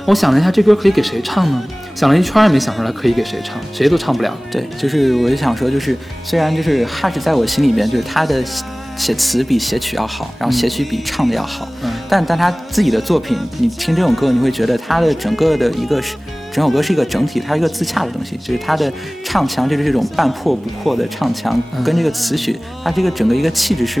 我想了一下，这歌可以给谁唱呢？想了一圈儿也没想出来可以给谁唱，谁都唱不了。对，就是我就想说，就是虽然就是哈士在我心里面，就是他的写写词比写曲要好，然后写曲比唱的要好，嗯但但他自己的作品，你听这种歌，你会觉得他的整个的一个是整首歌是一个整体，它是一个自洽的东西，就是它的唱腔就是这种半破不破的唱腔，嗯跟这个词曲，它这个整个一个气质是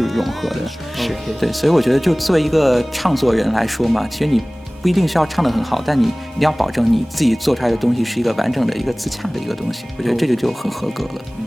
融合的。是对，所以我觉得就作为一个唱作人来说嘛，其实你不一定需要唱得很好，但你一定要保证你自己做出来的东西是一个完整的一个自洽的一个东西，我觉得这个就很合格了。嗯，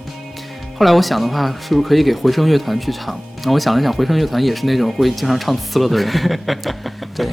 后来我想的话，是不是可以给回声乐团去唱？然后我想了想，回声乐团也是那种会经常唱呲了的人。对。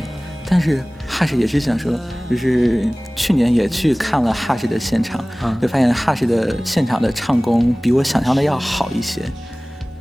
但是哈士也是想说，就是去年也去看了哈士的现场，啊就发现哈士的现场的唱功比我想象的要好一些。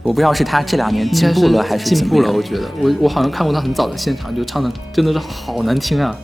我不知道是他这两年进步了还是进步了？我觉得我我好像看过他很早的现场，就唱的真的是好难听啊。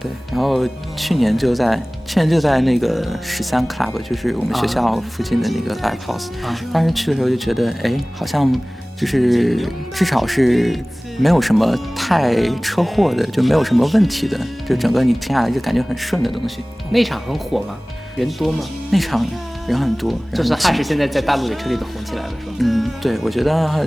对，然后去年就在去年就在那个十三 club，就是我们学校附近的那个 live house，、啊当时去的时候就觉得，哎，好像就是至少是没有什么太车祸的，就没有什么问题的，就整个你听下来就感觉很顺的东西。那场很火吗？人多吗？那场人很多，人就是哈士现在在大陆也彻底的红起来了，是吧？嗯，对，我觉得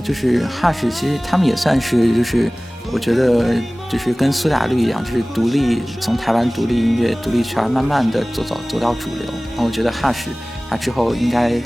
就是哈士，其实他们也算是就是，我觉得就是跟苏打绿一样，就是独立从台湾独立音乐独立圈慢慢的走走走到主流。然后我觉得哈士他之后应该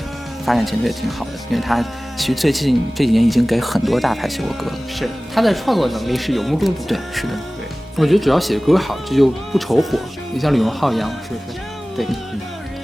发展前途也挺好的，因为他其实最近这几年已经给很多大牌写过歌了。是他的创作能力是有目共睹的。对，是的，对，我觉得只要写歌好，这就不愁火。你像李荣浩一样，是不是？对，嗯，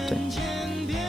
对。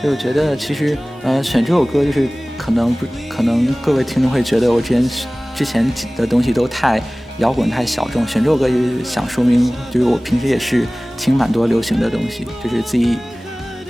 所以我觉得其实呃选这首歌就是可能不可能各位听众会觉得我之前之前的东西都太摇滚太小众，选这首歌就是想说明就是我平时也是听蛮多流行的东西，就是自己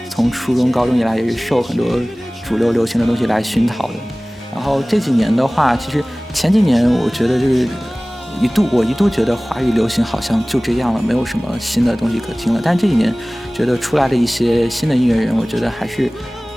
从初中高中以来也是受很多主流流行的东西来熏陶的。然后这几年的话，其实前几年我觉得就是一度我一度觉得华语流行好像就这样了，没有什么新的东西可听了。但是这几年觉得出来的一些新的音乐人，我觉得还是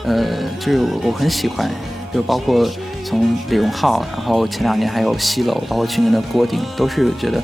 呃，就是我我很喜欢，就包括从李荣浩，然后前两年还有西楼，包括去年的郭顶，都是觉得。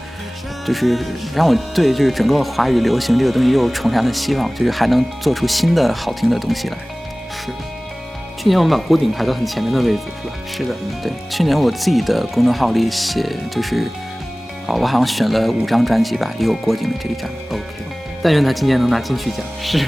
就是让我对就是整个华语流行这个东西又重燃了希望，就是还能做出新的好听的东西来。是。去年我们把郭顶排到很前面的位置，是吧？是的，对，去年我自己的公众号里写，就是，好，我好像选了五张专辑吧，也有郭顶的这一张。OK，但愿他今年能拿金曲奖。是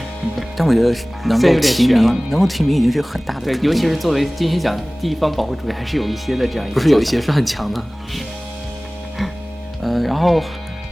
但我觉得能够提名，能够提名已经是很大的对尤其是作为金曲奖地方保护主义，还是有一些的这样一个不是有一些是很强的。呃，然后，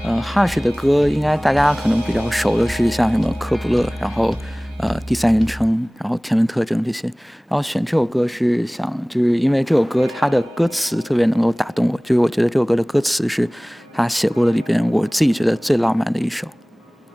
呃，Hush 的歌应该大家可能比较熟的是像什么科普勒，然后呃第三人称，然后天文特征这些。然后选这首歌是想，就是因为这首歌它的歌词特别能够打动我，就是我觉得这首歌的歌词是他写过的里边我自己觉得最浪漫的一首。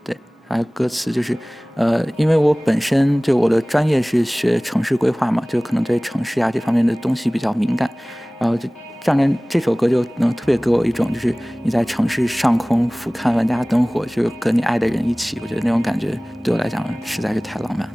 对，还有歌词就是，呃，因为我本身就我的专业是学城市规划嘛，就可能对城市啊这方面的东西比较敏感，然后就上面这首歌就能特别给我一种，就是你在城市上空俯瞰万家灯火，就是跟你爱的人一起，我觉得那种感觉对我来讲实在是太浪漫了。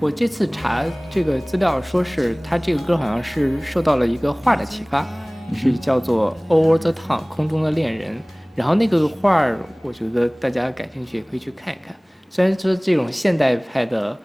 我这次查这个资料，说是他这个歌好像是受到了一个画的启发，是叫做《Over the Town》空中的恋人。然后那个画儿，我觉得大家感兴趣也可以去看一看。虽然说这种现代派的。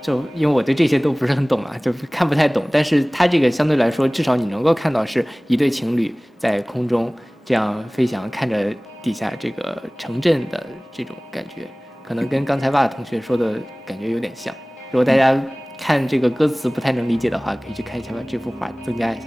就因为我对这些都不是很懂啊，就看不太懂。但是它这个相对来说，至少你能够看到是一对情侣在空中这样飞翔，看着底下这个城镇的这种感觉，可能跟刚才哇同学说的感觉有点像。如果大家看这个歌词不太能理解的话，可以去看一下吧。这幅画增加一下，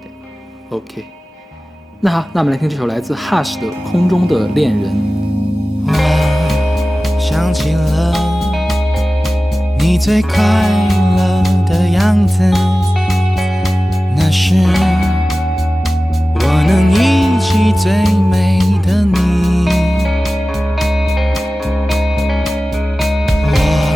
对，OK。那好，那我们来听这首来自 Hush 的《空中的恋人》。你最快乐的样子那是我能忆起最美的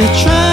They're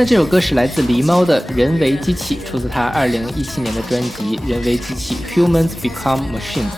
那这首歌是来自狸猫的《人为机器》，出自他二零一七年的专辑《人为机器》（Humans Become Machines）。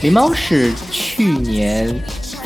狸猫是去年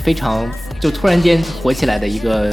非常就突然间火起来的一个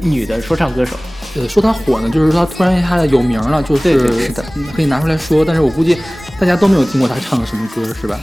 女的说唱歌手。呃，说她火呢，就是说她突然一下子有名了，就是是的，可以拿出来说。但是我估计大家都没有听过她唱的什么歌，是吧？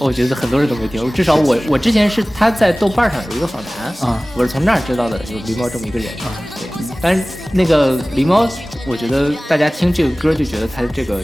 我觉得很多人都没听。过，至少我我之前是他在豆瓣上有一个访谈啊，我是从那儿知道的有狸猫这么一个人啊，对，但是那个狸猫，我觉得大家听这个歌就觉得他这个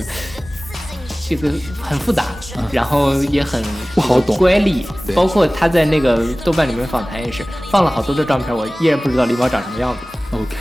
这个很复杂，然后也很不好懂乖戾，包括他在那个豆瓣里面访谈也是放了好多的照片，我依然不知道狸猫长什么样子。OK，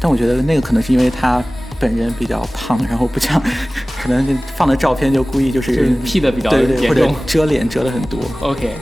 但我觉得那个可能是因为他本人比较胖，然后不像，可能放的照片就故意就是 P 的比较对对，或者遮脸遮了很多。OK，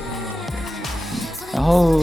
然后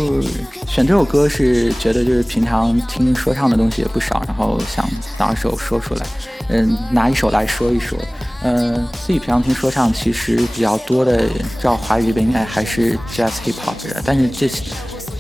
选这首歌是觉得就是平常听说唱的东西也不少，然后想拿一首说出来，嗯，拿一首来说一说。嗯，自己平常听说唱其实比较多的，知道华语这边应该还是 jazz hip hop 的，但是这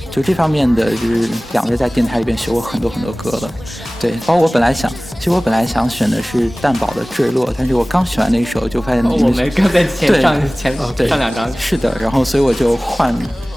就这方面的，就是两位在电台里边学过很多很多歌了。对，包括我本来想，其实我本来想选的是蛋堡的《坠落》，但是我刚选完那一首就发现你我们刚在前对上前对上两张是的，然后所以我就换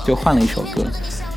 就换了一首歌，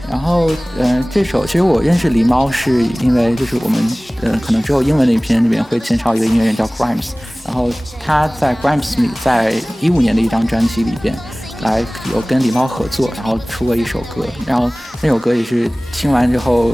然后嗯、呃这首其实我认识狸猫是因为就是我们呃可能之后英文那篇里面会介绍一个音乐人叫 Grimes，然后他在 Grimes 里在一五年的一张专辑里边。来有跟李猫合作，然后出过一首歌，然后那首歌也是听完之后，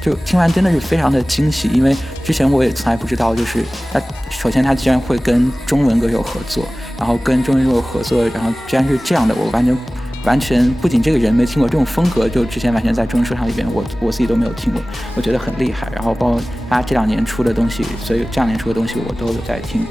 就听完真的是非常的惊喜，因为之前我也从来不知道，就是他首先他居然会跟中文歌手合作，然后跟中文歌手合作，然后居然是这样的，我完全完全不仅这个人没听过这种风格，就之前完全在中文说唱里边，我我自己都没有听过，我觉得很厉害。然后包括他这两年出的东西，所以这两年出的东西我都有在听。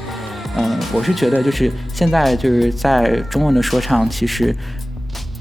嗯，我是觉得就是现在就是在中文的说唱，其实，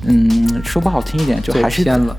嗯，说不好听一点，就还是偏了，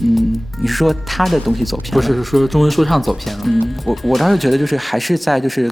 嗯，你是说他的东西走偏了？不是是说中文说唱走偏了。嗯，我我倒是觉得就是还是在就是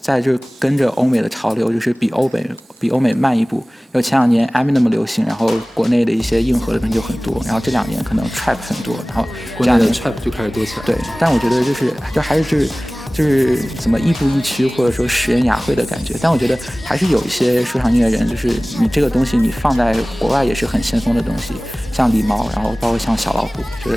在就是跟着欧美的潮流，就是比欧美比欧美慢一步。因为前两年 Eminem 那么流行，然后国内的一些硬核的东西就很多，然后这两年可能 Trap 很多，然后国内的 trap 就开始多起来。对，但我觉得就是就还是就是就是怎么亦步亦趋，或者说拾人雅慧的感觉。但我觉得还是有一些说唱音乐人，就是你这个东西你放在国外也是很先锋的东西，像狸猫，然后包括像小老虎，觉得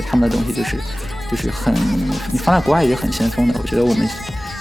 他们的东西就是就是很你放在国外也是很先锋的。我觉得我们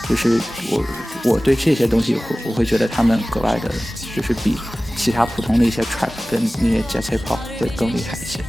就是我我对这些东西会我会觉得他们格外的，就是比其他普通的一些 trap 跟那些 jazz pop 会更厉害一些。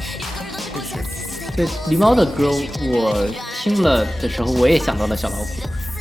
对狸猫的歌，我听了的时候，我也想到了小老虎，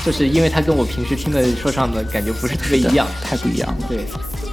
就是因为它跟我平时听的说唱的感觉不是特别一样。太不一样了。对，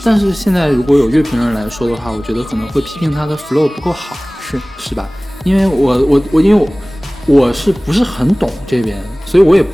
但是现在如果有乐评人来说的话，我觉得可能会批评他的 flow 不够好，是是吧？因为我我我因为我我是不是很懂这边，所以我也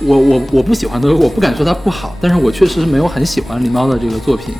我我我不喜欢的，我不敢说它不好，但是我确实是没有很喜欢狸猫的这个作品，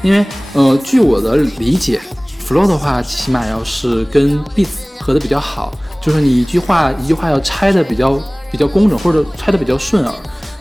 因为呃，据我的理解，flow 的话，起码要是跟 beats 合的比较好，就是你一句话一句话要拆的比较比较工整，或者拆的比较顺耳。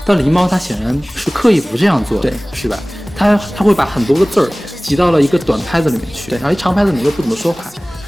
但狸猫它显然是刻意不这样做的，对是吧？它它会把很多个字儿挤到了一个短拍子里面去，然后一长拍子你又不怎么说话，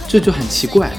这就很奇怪。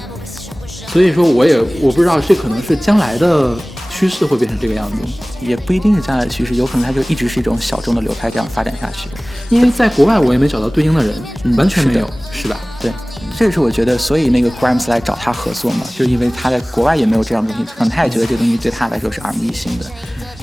所以说，我也我不知道这可能是将来的趋势会变成这个样子，也不一定是将来的趋势，有可能它就一直是一种小众的流派这样发展下去。因为在国外我也没找到对应的人，嗯完全没有，是是吧？对，这个是我觉得，所以那个 Grimes 来找他合作嘛，就是因为他在国外也没有这样的东西，可能他也觉得这东西对他来说是耳目一新的。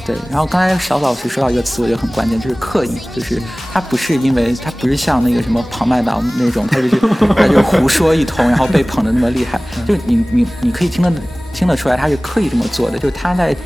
对，然后刚才小老师说到一个词，我觉得很关键，就是刻意，就是他不是因为他不是像那个什么庞麦郎那种，他就是 他就胡说一通，然后被捧得那么厉害，就是你你你可以听得听得出来，他是刻意这么做的，就是他在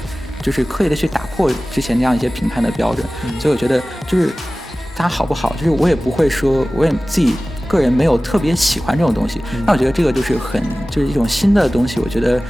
就是刻意的去打破之前那样一些评判的标准，所以我觉得就是他好不好，就是我也不会说，我也自己个人没有特别喜欢这种东西。那、我觉得这个就是很就是一种新的东西，我觉得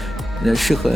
呃适合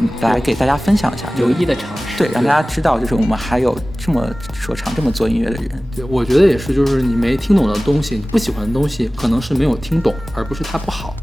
嗯来给大家分享一下，有意的尝试。对让大家知道，就是我们还有这么说唱、这么做音乐的人。对，我觉得也是，就是你没听懂的东西，你不喜欢的东西，可能是没有听懂，而不是它不好。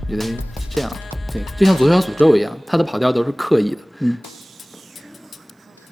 我觉得是这样。对，就像左小诅咒一样，它的跑调都是刻意的。嗯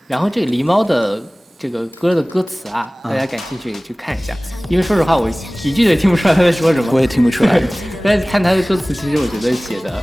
然后这狸猫的这个歌的歌词啊，大家感兴趣去看一下，因为说实话我一句也听不出来他在说什么。我也听不出来。但是看他的歌词，其实我觉得写的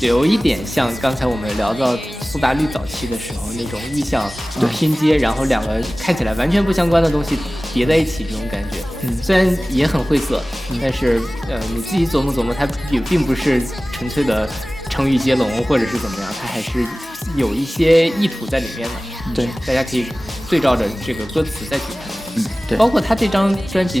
有一点像刚才我们聊到苏打绿早期的时候那种意象拼接，然后两个看起来完全不相关的东西叠在一起这种感觉。嗯，虽然也很晦涩，但是呃，你自己琢磨琢磨，它也并不是纯粹的成语接龙或者是怎么样，它还是有一些意图在里面的。对，大家可以对照着这个歌词再去看。嗯，对，包括他这张专辑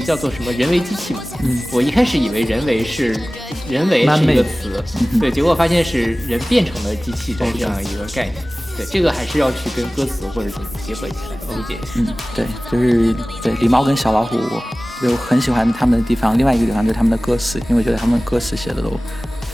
叫做什么“人为机器”嘛，嗯，我一开始以为“人为”是“人为”是一个词，对，结果发现是人变成了机器的这样一个概念。对，这个还是要去跟歌词或者怎么结合起来理解一下。嗯，对，就是对狸猫跟小老虎，我就很喜欢他们的地方。另外一个地方就是他们的歌词，因为我觉得他们歌词写的都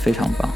非常棒。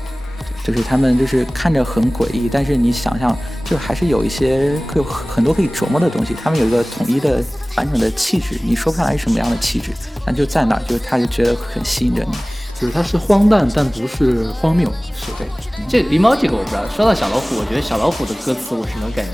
就是他们就是看着很诡异，但是你想象，就还是有一些可有很多可以琢磨的东西。他们有一个统一的完整的气质，你说不上来是什么样的气质，但就在那儿，就是他就觉得很吸引着你。就是它是荒诞，但不是荒谬。是对，这狸猫这个我不知道。说到小老虎，我觉得小老虎的歌词我是能感觉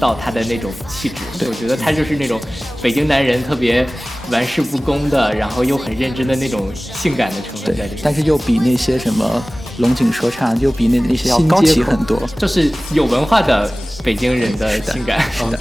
到他的那种气质。对，我觉得他就是那种北京男人特别玩世不恭的，然后又很认真的那种性感的成分在里面。但是又比那些什么龙井说唱，就比那那些要高级很多。就是有文化的北京人的性感。是的。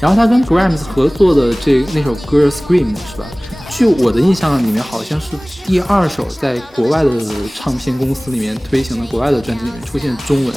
然后他跟 Grams 合作的这那首歌《Scream》是吧？据我的印象里面，好像是第二首在国外的唱片公司里面推行的国外的专辑里面出现中文。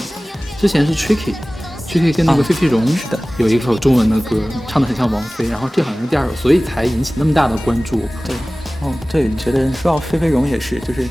之前是 Tricky，Tricky 跟那个费费荣是的，有一首中文的歌，唱的很像王菲。然后这好像是第二首，所以才引起那么大的关注。对，哦，对，你觉得说到费费荣也是，就是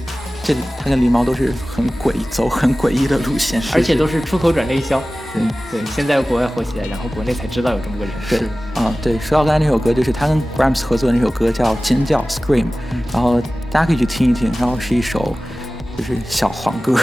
这他跟狸猫都是很诡异，走很诡异的路线，而且都是出口转内销。对对，现在国外火起来，然后国内才知道有这么个人。对啊，对，说到刚才那首歌，就是他跟 Grams 合作的那首歌叫《尖叫 Scream》，然后大家可以去听一听，然后是一首就是小黄歌，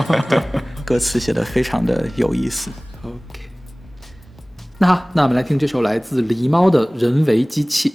歌词写的非常的有意思。OK，那好，那我们来听这首来自狸猫的《人为机器》。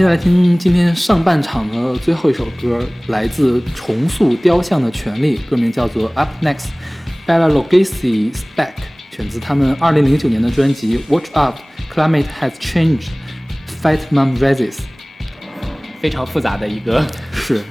好，我们现在来听今天上半场的最后一首歌，来自重塑雕像的权利，歌名叫做《Up Next》，Bella Lugosi Spec，选自他们二零零九年的专辑《Watch Out Climate Has Changed》，Fight Mom Raises。非常复杂的一个，是，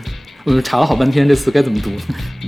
我查了好半天这词该怎么读。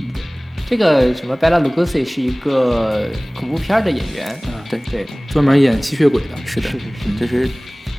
这个什么 Bella Lugosi 是一个恐怖片的演员，嗯对对，专门演吸血鬼的。是的，是是是，就是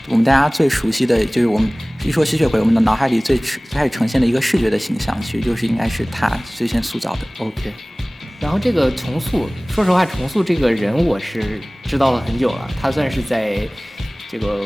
我们大家最熟悉的，就是我们一说吸血鬼，我们的脑海里最最开始呈现的一个视觉的形象，其实就是应该是他最先塑造的。OK，然后这个重塑，说实话，重塑这个人我是知道了很久了，他算是在这个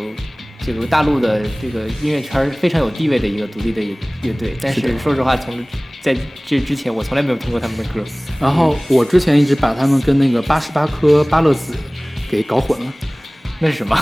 这个大陆的这个音乐圈儿非常有地位的一个独立的乐乐队，但是说实话，从在这之前我从来没有听过他们的歌。然后我之前一直把他们跟那个八十八颗巴勒子给搞混了。那是什么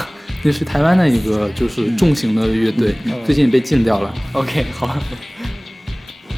那是台湾的一个就是重型的乐队，最近被禁掉了。？OK，好，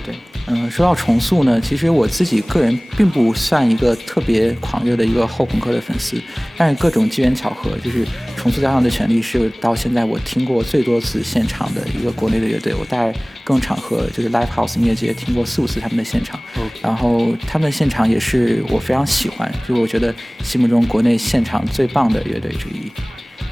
对，嗯，说到重塑呢，其实我自己个人并不算一个特别狂热的一个后朋克的粉丝，但是各种机缘巧合，就是重塑家乡的权利是到现在我听过最多次现场的一个国内的乐队，我在各种场合就是 live house 音乐节听过四五次他们的现场，然后他们的现场也是我非常喜欢，就是我觉得心目中国内现场最棒的乐队之一，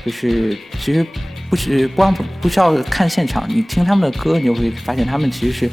就是其实不是光不不需要看现场，你听他们的歌，你就会发现他们其实是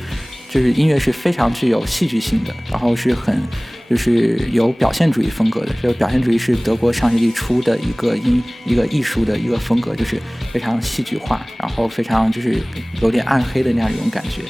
就是音乐是非常具有戏剧性的，然后是很就是有表现主义风格的。这个表现主义是德国上世纪初的一个音一个艺术的一个风格，就是非常戏剧化，然后非常就是有点暗黑的那样一种感觉。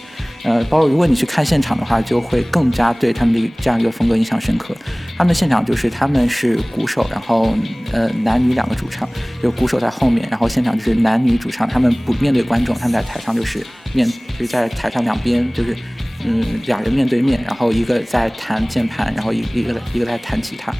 呃，包括如果你去看现场的话，就会更加对他们的这样一个风格印象深刻。他们的现场就是他们是鼓手，然后呃男女两个主唱，就鼓手在后面，然后现场就是男女主唱，他们不面对观众，他们在台上就是面就是在台上两边就是嗯两人面对面，然后一个在弹键盘，然后一一个一个在弹吉他。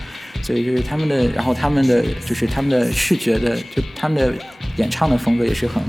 所以就是他们的，然后他们的就是他们的视觉的，就他们的演唱的风格也是很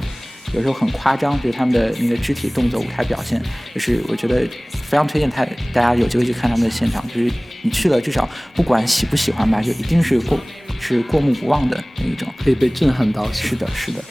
有时候很夸张，就是他们的那个肢体动作、舞台表现，就是我觉得非常推荐他大家有机会去看他们的现场，就是你去了，至少不管喜不喜欢吧，就一定是过是过目不忘的那一种。可以被震撼到。是的，是的，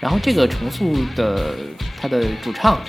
然后这个重塑的他的主唱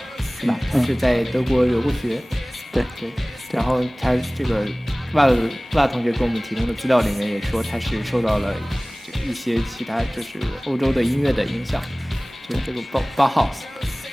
是吧？嗯是在德国留过学，对对。然后他这个袜子袜同学给我们提供的资料里面也说，他是受到了这一些其他就是欧洲的音乐的影响，就是这个包包 house。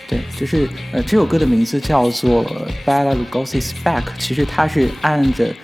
对，就是呃，这首歌的名字叫做《Bella Lugosi's Back》，其实它是按着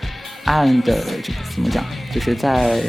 按的这个怎么讲，就是在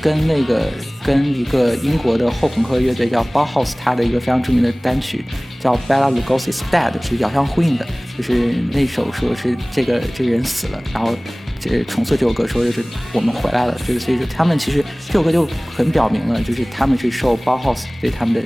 跟那个跟一个英国的后朋克乐队叫 Bauhaus，他的一个非常著名的单曲叫《Bella Lugosi's Dead》是遥相呼应的，就是那首说是这个这个人死了，然后。这重塑这首歌说就是我们回来了，就是所以说他们其实这首歌就很表明了，就是他们是受 Bauhaus 对他们的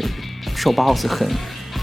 受 Bauhaus 很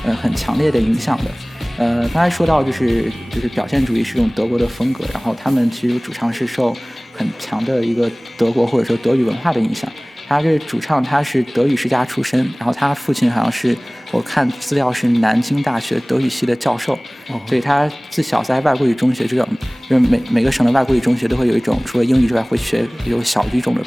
呃很强烈的影响的。呃，刚才说到就是就是表现主义是一种德国的风格，然后他们其实主唱是受很强的一个德国或者说德语文化的影响。他这主唱他是德语世家出身，然后他父亲好像是我看资料是南京大学德语系的教授，所以他自小在外国语中学这种，就是每每个省的外国语中学都会有一种除了英语之外会学有小语种的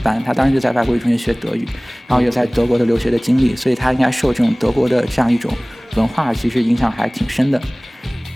班，他当时就在外国语中学学德语，然后有在德国的留学的经历，所以他应该受这种德国的这样一种文化其实影响还挺深的。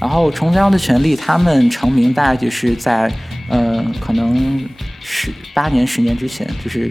然后重这样的权利，他们成名大概就是在，呃，可能十八年、十年之前，就是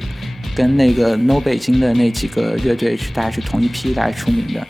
跟那个 No 北京的那几个乐队是大概是同一批来出名的。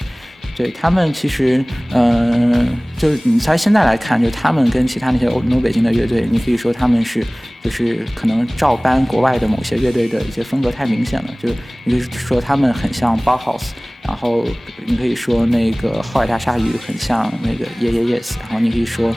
对他们其实，嗯、就是你在现在来看，就是他们跟其他那些欧 No 北京的乐队，你可以说他们是就是可能照搬国外的某些乐队的一些风格太明显了，就是你可以说他们很像 Bauhaus，然后你可以说那个后海大鲨鱼很像那个 Yeah Yeah Yes，然后你可以说。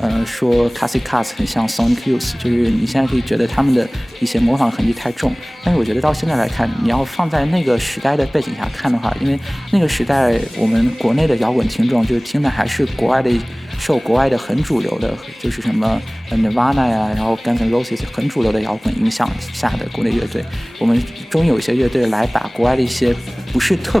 呃，说 Cassie Cats 很像 Sonic Youth，就是你现在可以觉得他们的一些模仿痕迹太重，但是我觉得到现在来看，你要放在那个时代的背景下看的话，因为那个时代我们国内的摇滚听众就是听的还是国外的，受国外的很主流的，就是什么 Nirvana 呀，然后 Guns N' Roses 很主流的摇滚影响下的国内乐队，我们终于有一些乐队来把国外的一些不是特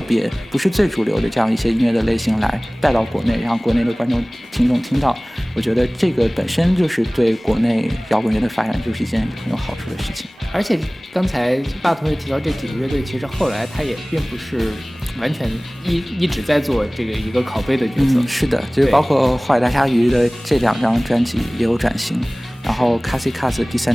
别、不是最主流的这样一些音乐的类型来带到国内，让国内的观众听众听到。我觉得这个本身就是对国内摇滚乐的发展就是一件很有好处的事情。而且刚才霸同学提到这几个乐队，其实后来他也并不是完全一一直在做这个一个拷贝的角色。嗯，是的，就是包括后海大鲨鱼的这两张专辑也有转型。然后 Cassie Cats 的第三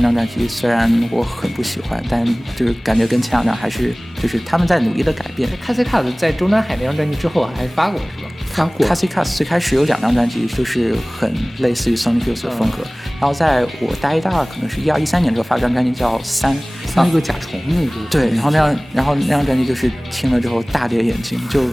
张专辑虽然我很不喜欢，但就是感觉跟前两张还是就是他们在努力的改变。c a s s i Cats 在中南海那张专辑之后还发过是吧？发过 Cassie Cats 最开始有两张专辑，就是很类似于 Sonic Youth 的风格，然后在我大一大二，可能是一二一三年的时候发了张专辑叫《三》，像一个甲虫那个。对，然后那张，然后那张专辑就是听了之后大跌眼镜，就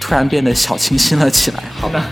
突然变得小清新了起来。好吧。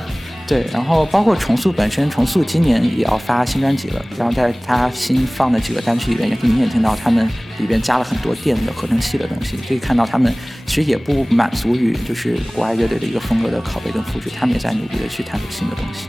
对，然后包括重塑本身，重塑今年也要发新专辑了。然后在他新放的几个单曲里面，也可以明显听到他们里边加了很多电的合成器的东西，可以看到他们其实也不满足于就是国外乐队的一个风格的拷贝跟复制，他们也在努力的去探索新的东西。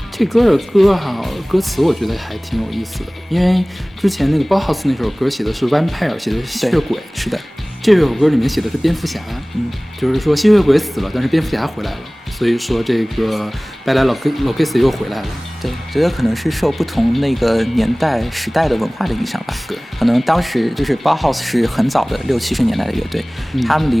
这歌的歌哈，歌词我觉得还挺有意思的，因为之前那个 Bauhaus 那首歌写的是 vampire，写的是吸血鬼，是的。这首歌里面写的是蝙蝠侠，嗯，就是说吸血鬼死了，但是蝙蝠侠回来了。所以说这个拜莱老克老克斯又回来了。对，觉得可能是受不同那个年代时代的文化的影响吧。对，可能当时就是 Bauhaus 是很早的六七十年代的乐队，他们里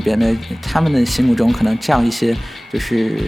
边的他们的心目中可能这样一些就是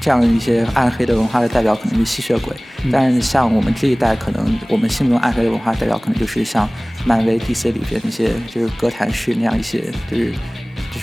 这样一些暗黑的文化的代表可能是吸血鬼，但是像我们这一代，可能我们心目中暗黑的文化代表可能就是像漫威 DC 里边那些就是哥谭市那样一些就是。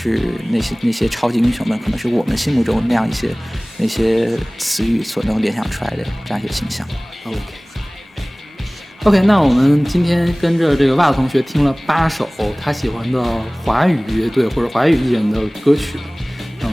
就是那些那些超级英雄们，可能是我们心目中那样一些那些词语所能联想出来的这样一些形象。OK，OK，那我们今天跟着这个袜子同学听了八首他喜欢的华语乐队或者华语艺人的歌曲。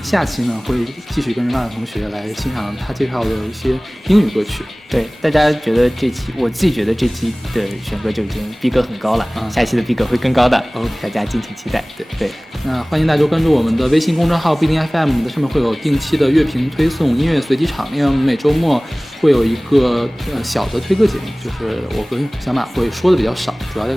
嗯，下期呢会继续跟着娜娜同学来欣赏他介绍的一些英语歌曲。对，大家觉得这期我自己觉得这期的选歌就已经逼格很高了，下期的逼格会更高的。OK，大家敬请期待。对对，那欢迎大家关注我们的微信公众号必定 FM，的上面会有定期的乐评推送、音乐随机场，因为我们每周末会有一个呃小的推歌节目，就是我跟小马会说的比较少，主要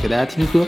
给大家听歌。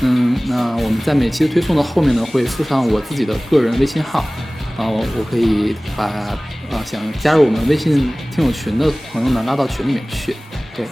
嗯，那我们在每期的推送的后面呢，会附上我自己的个人微信号，啊，我可以把啊想加入我们微信听友群的朋友呢拉到群里面去。对，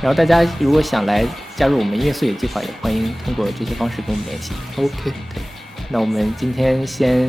然后大家如果想来加入我们音乐素野计划，也欢迎通过这些方式跟我们联系。OK，对，那我们今天先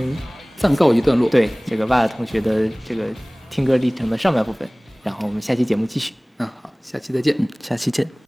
暂告一段落。对，这个袜子同学的这个听歌历程的上半部分，然后我们下期节目继续。嗯，好，下期再见。嗯，下期见。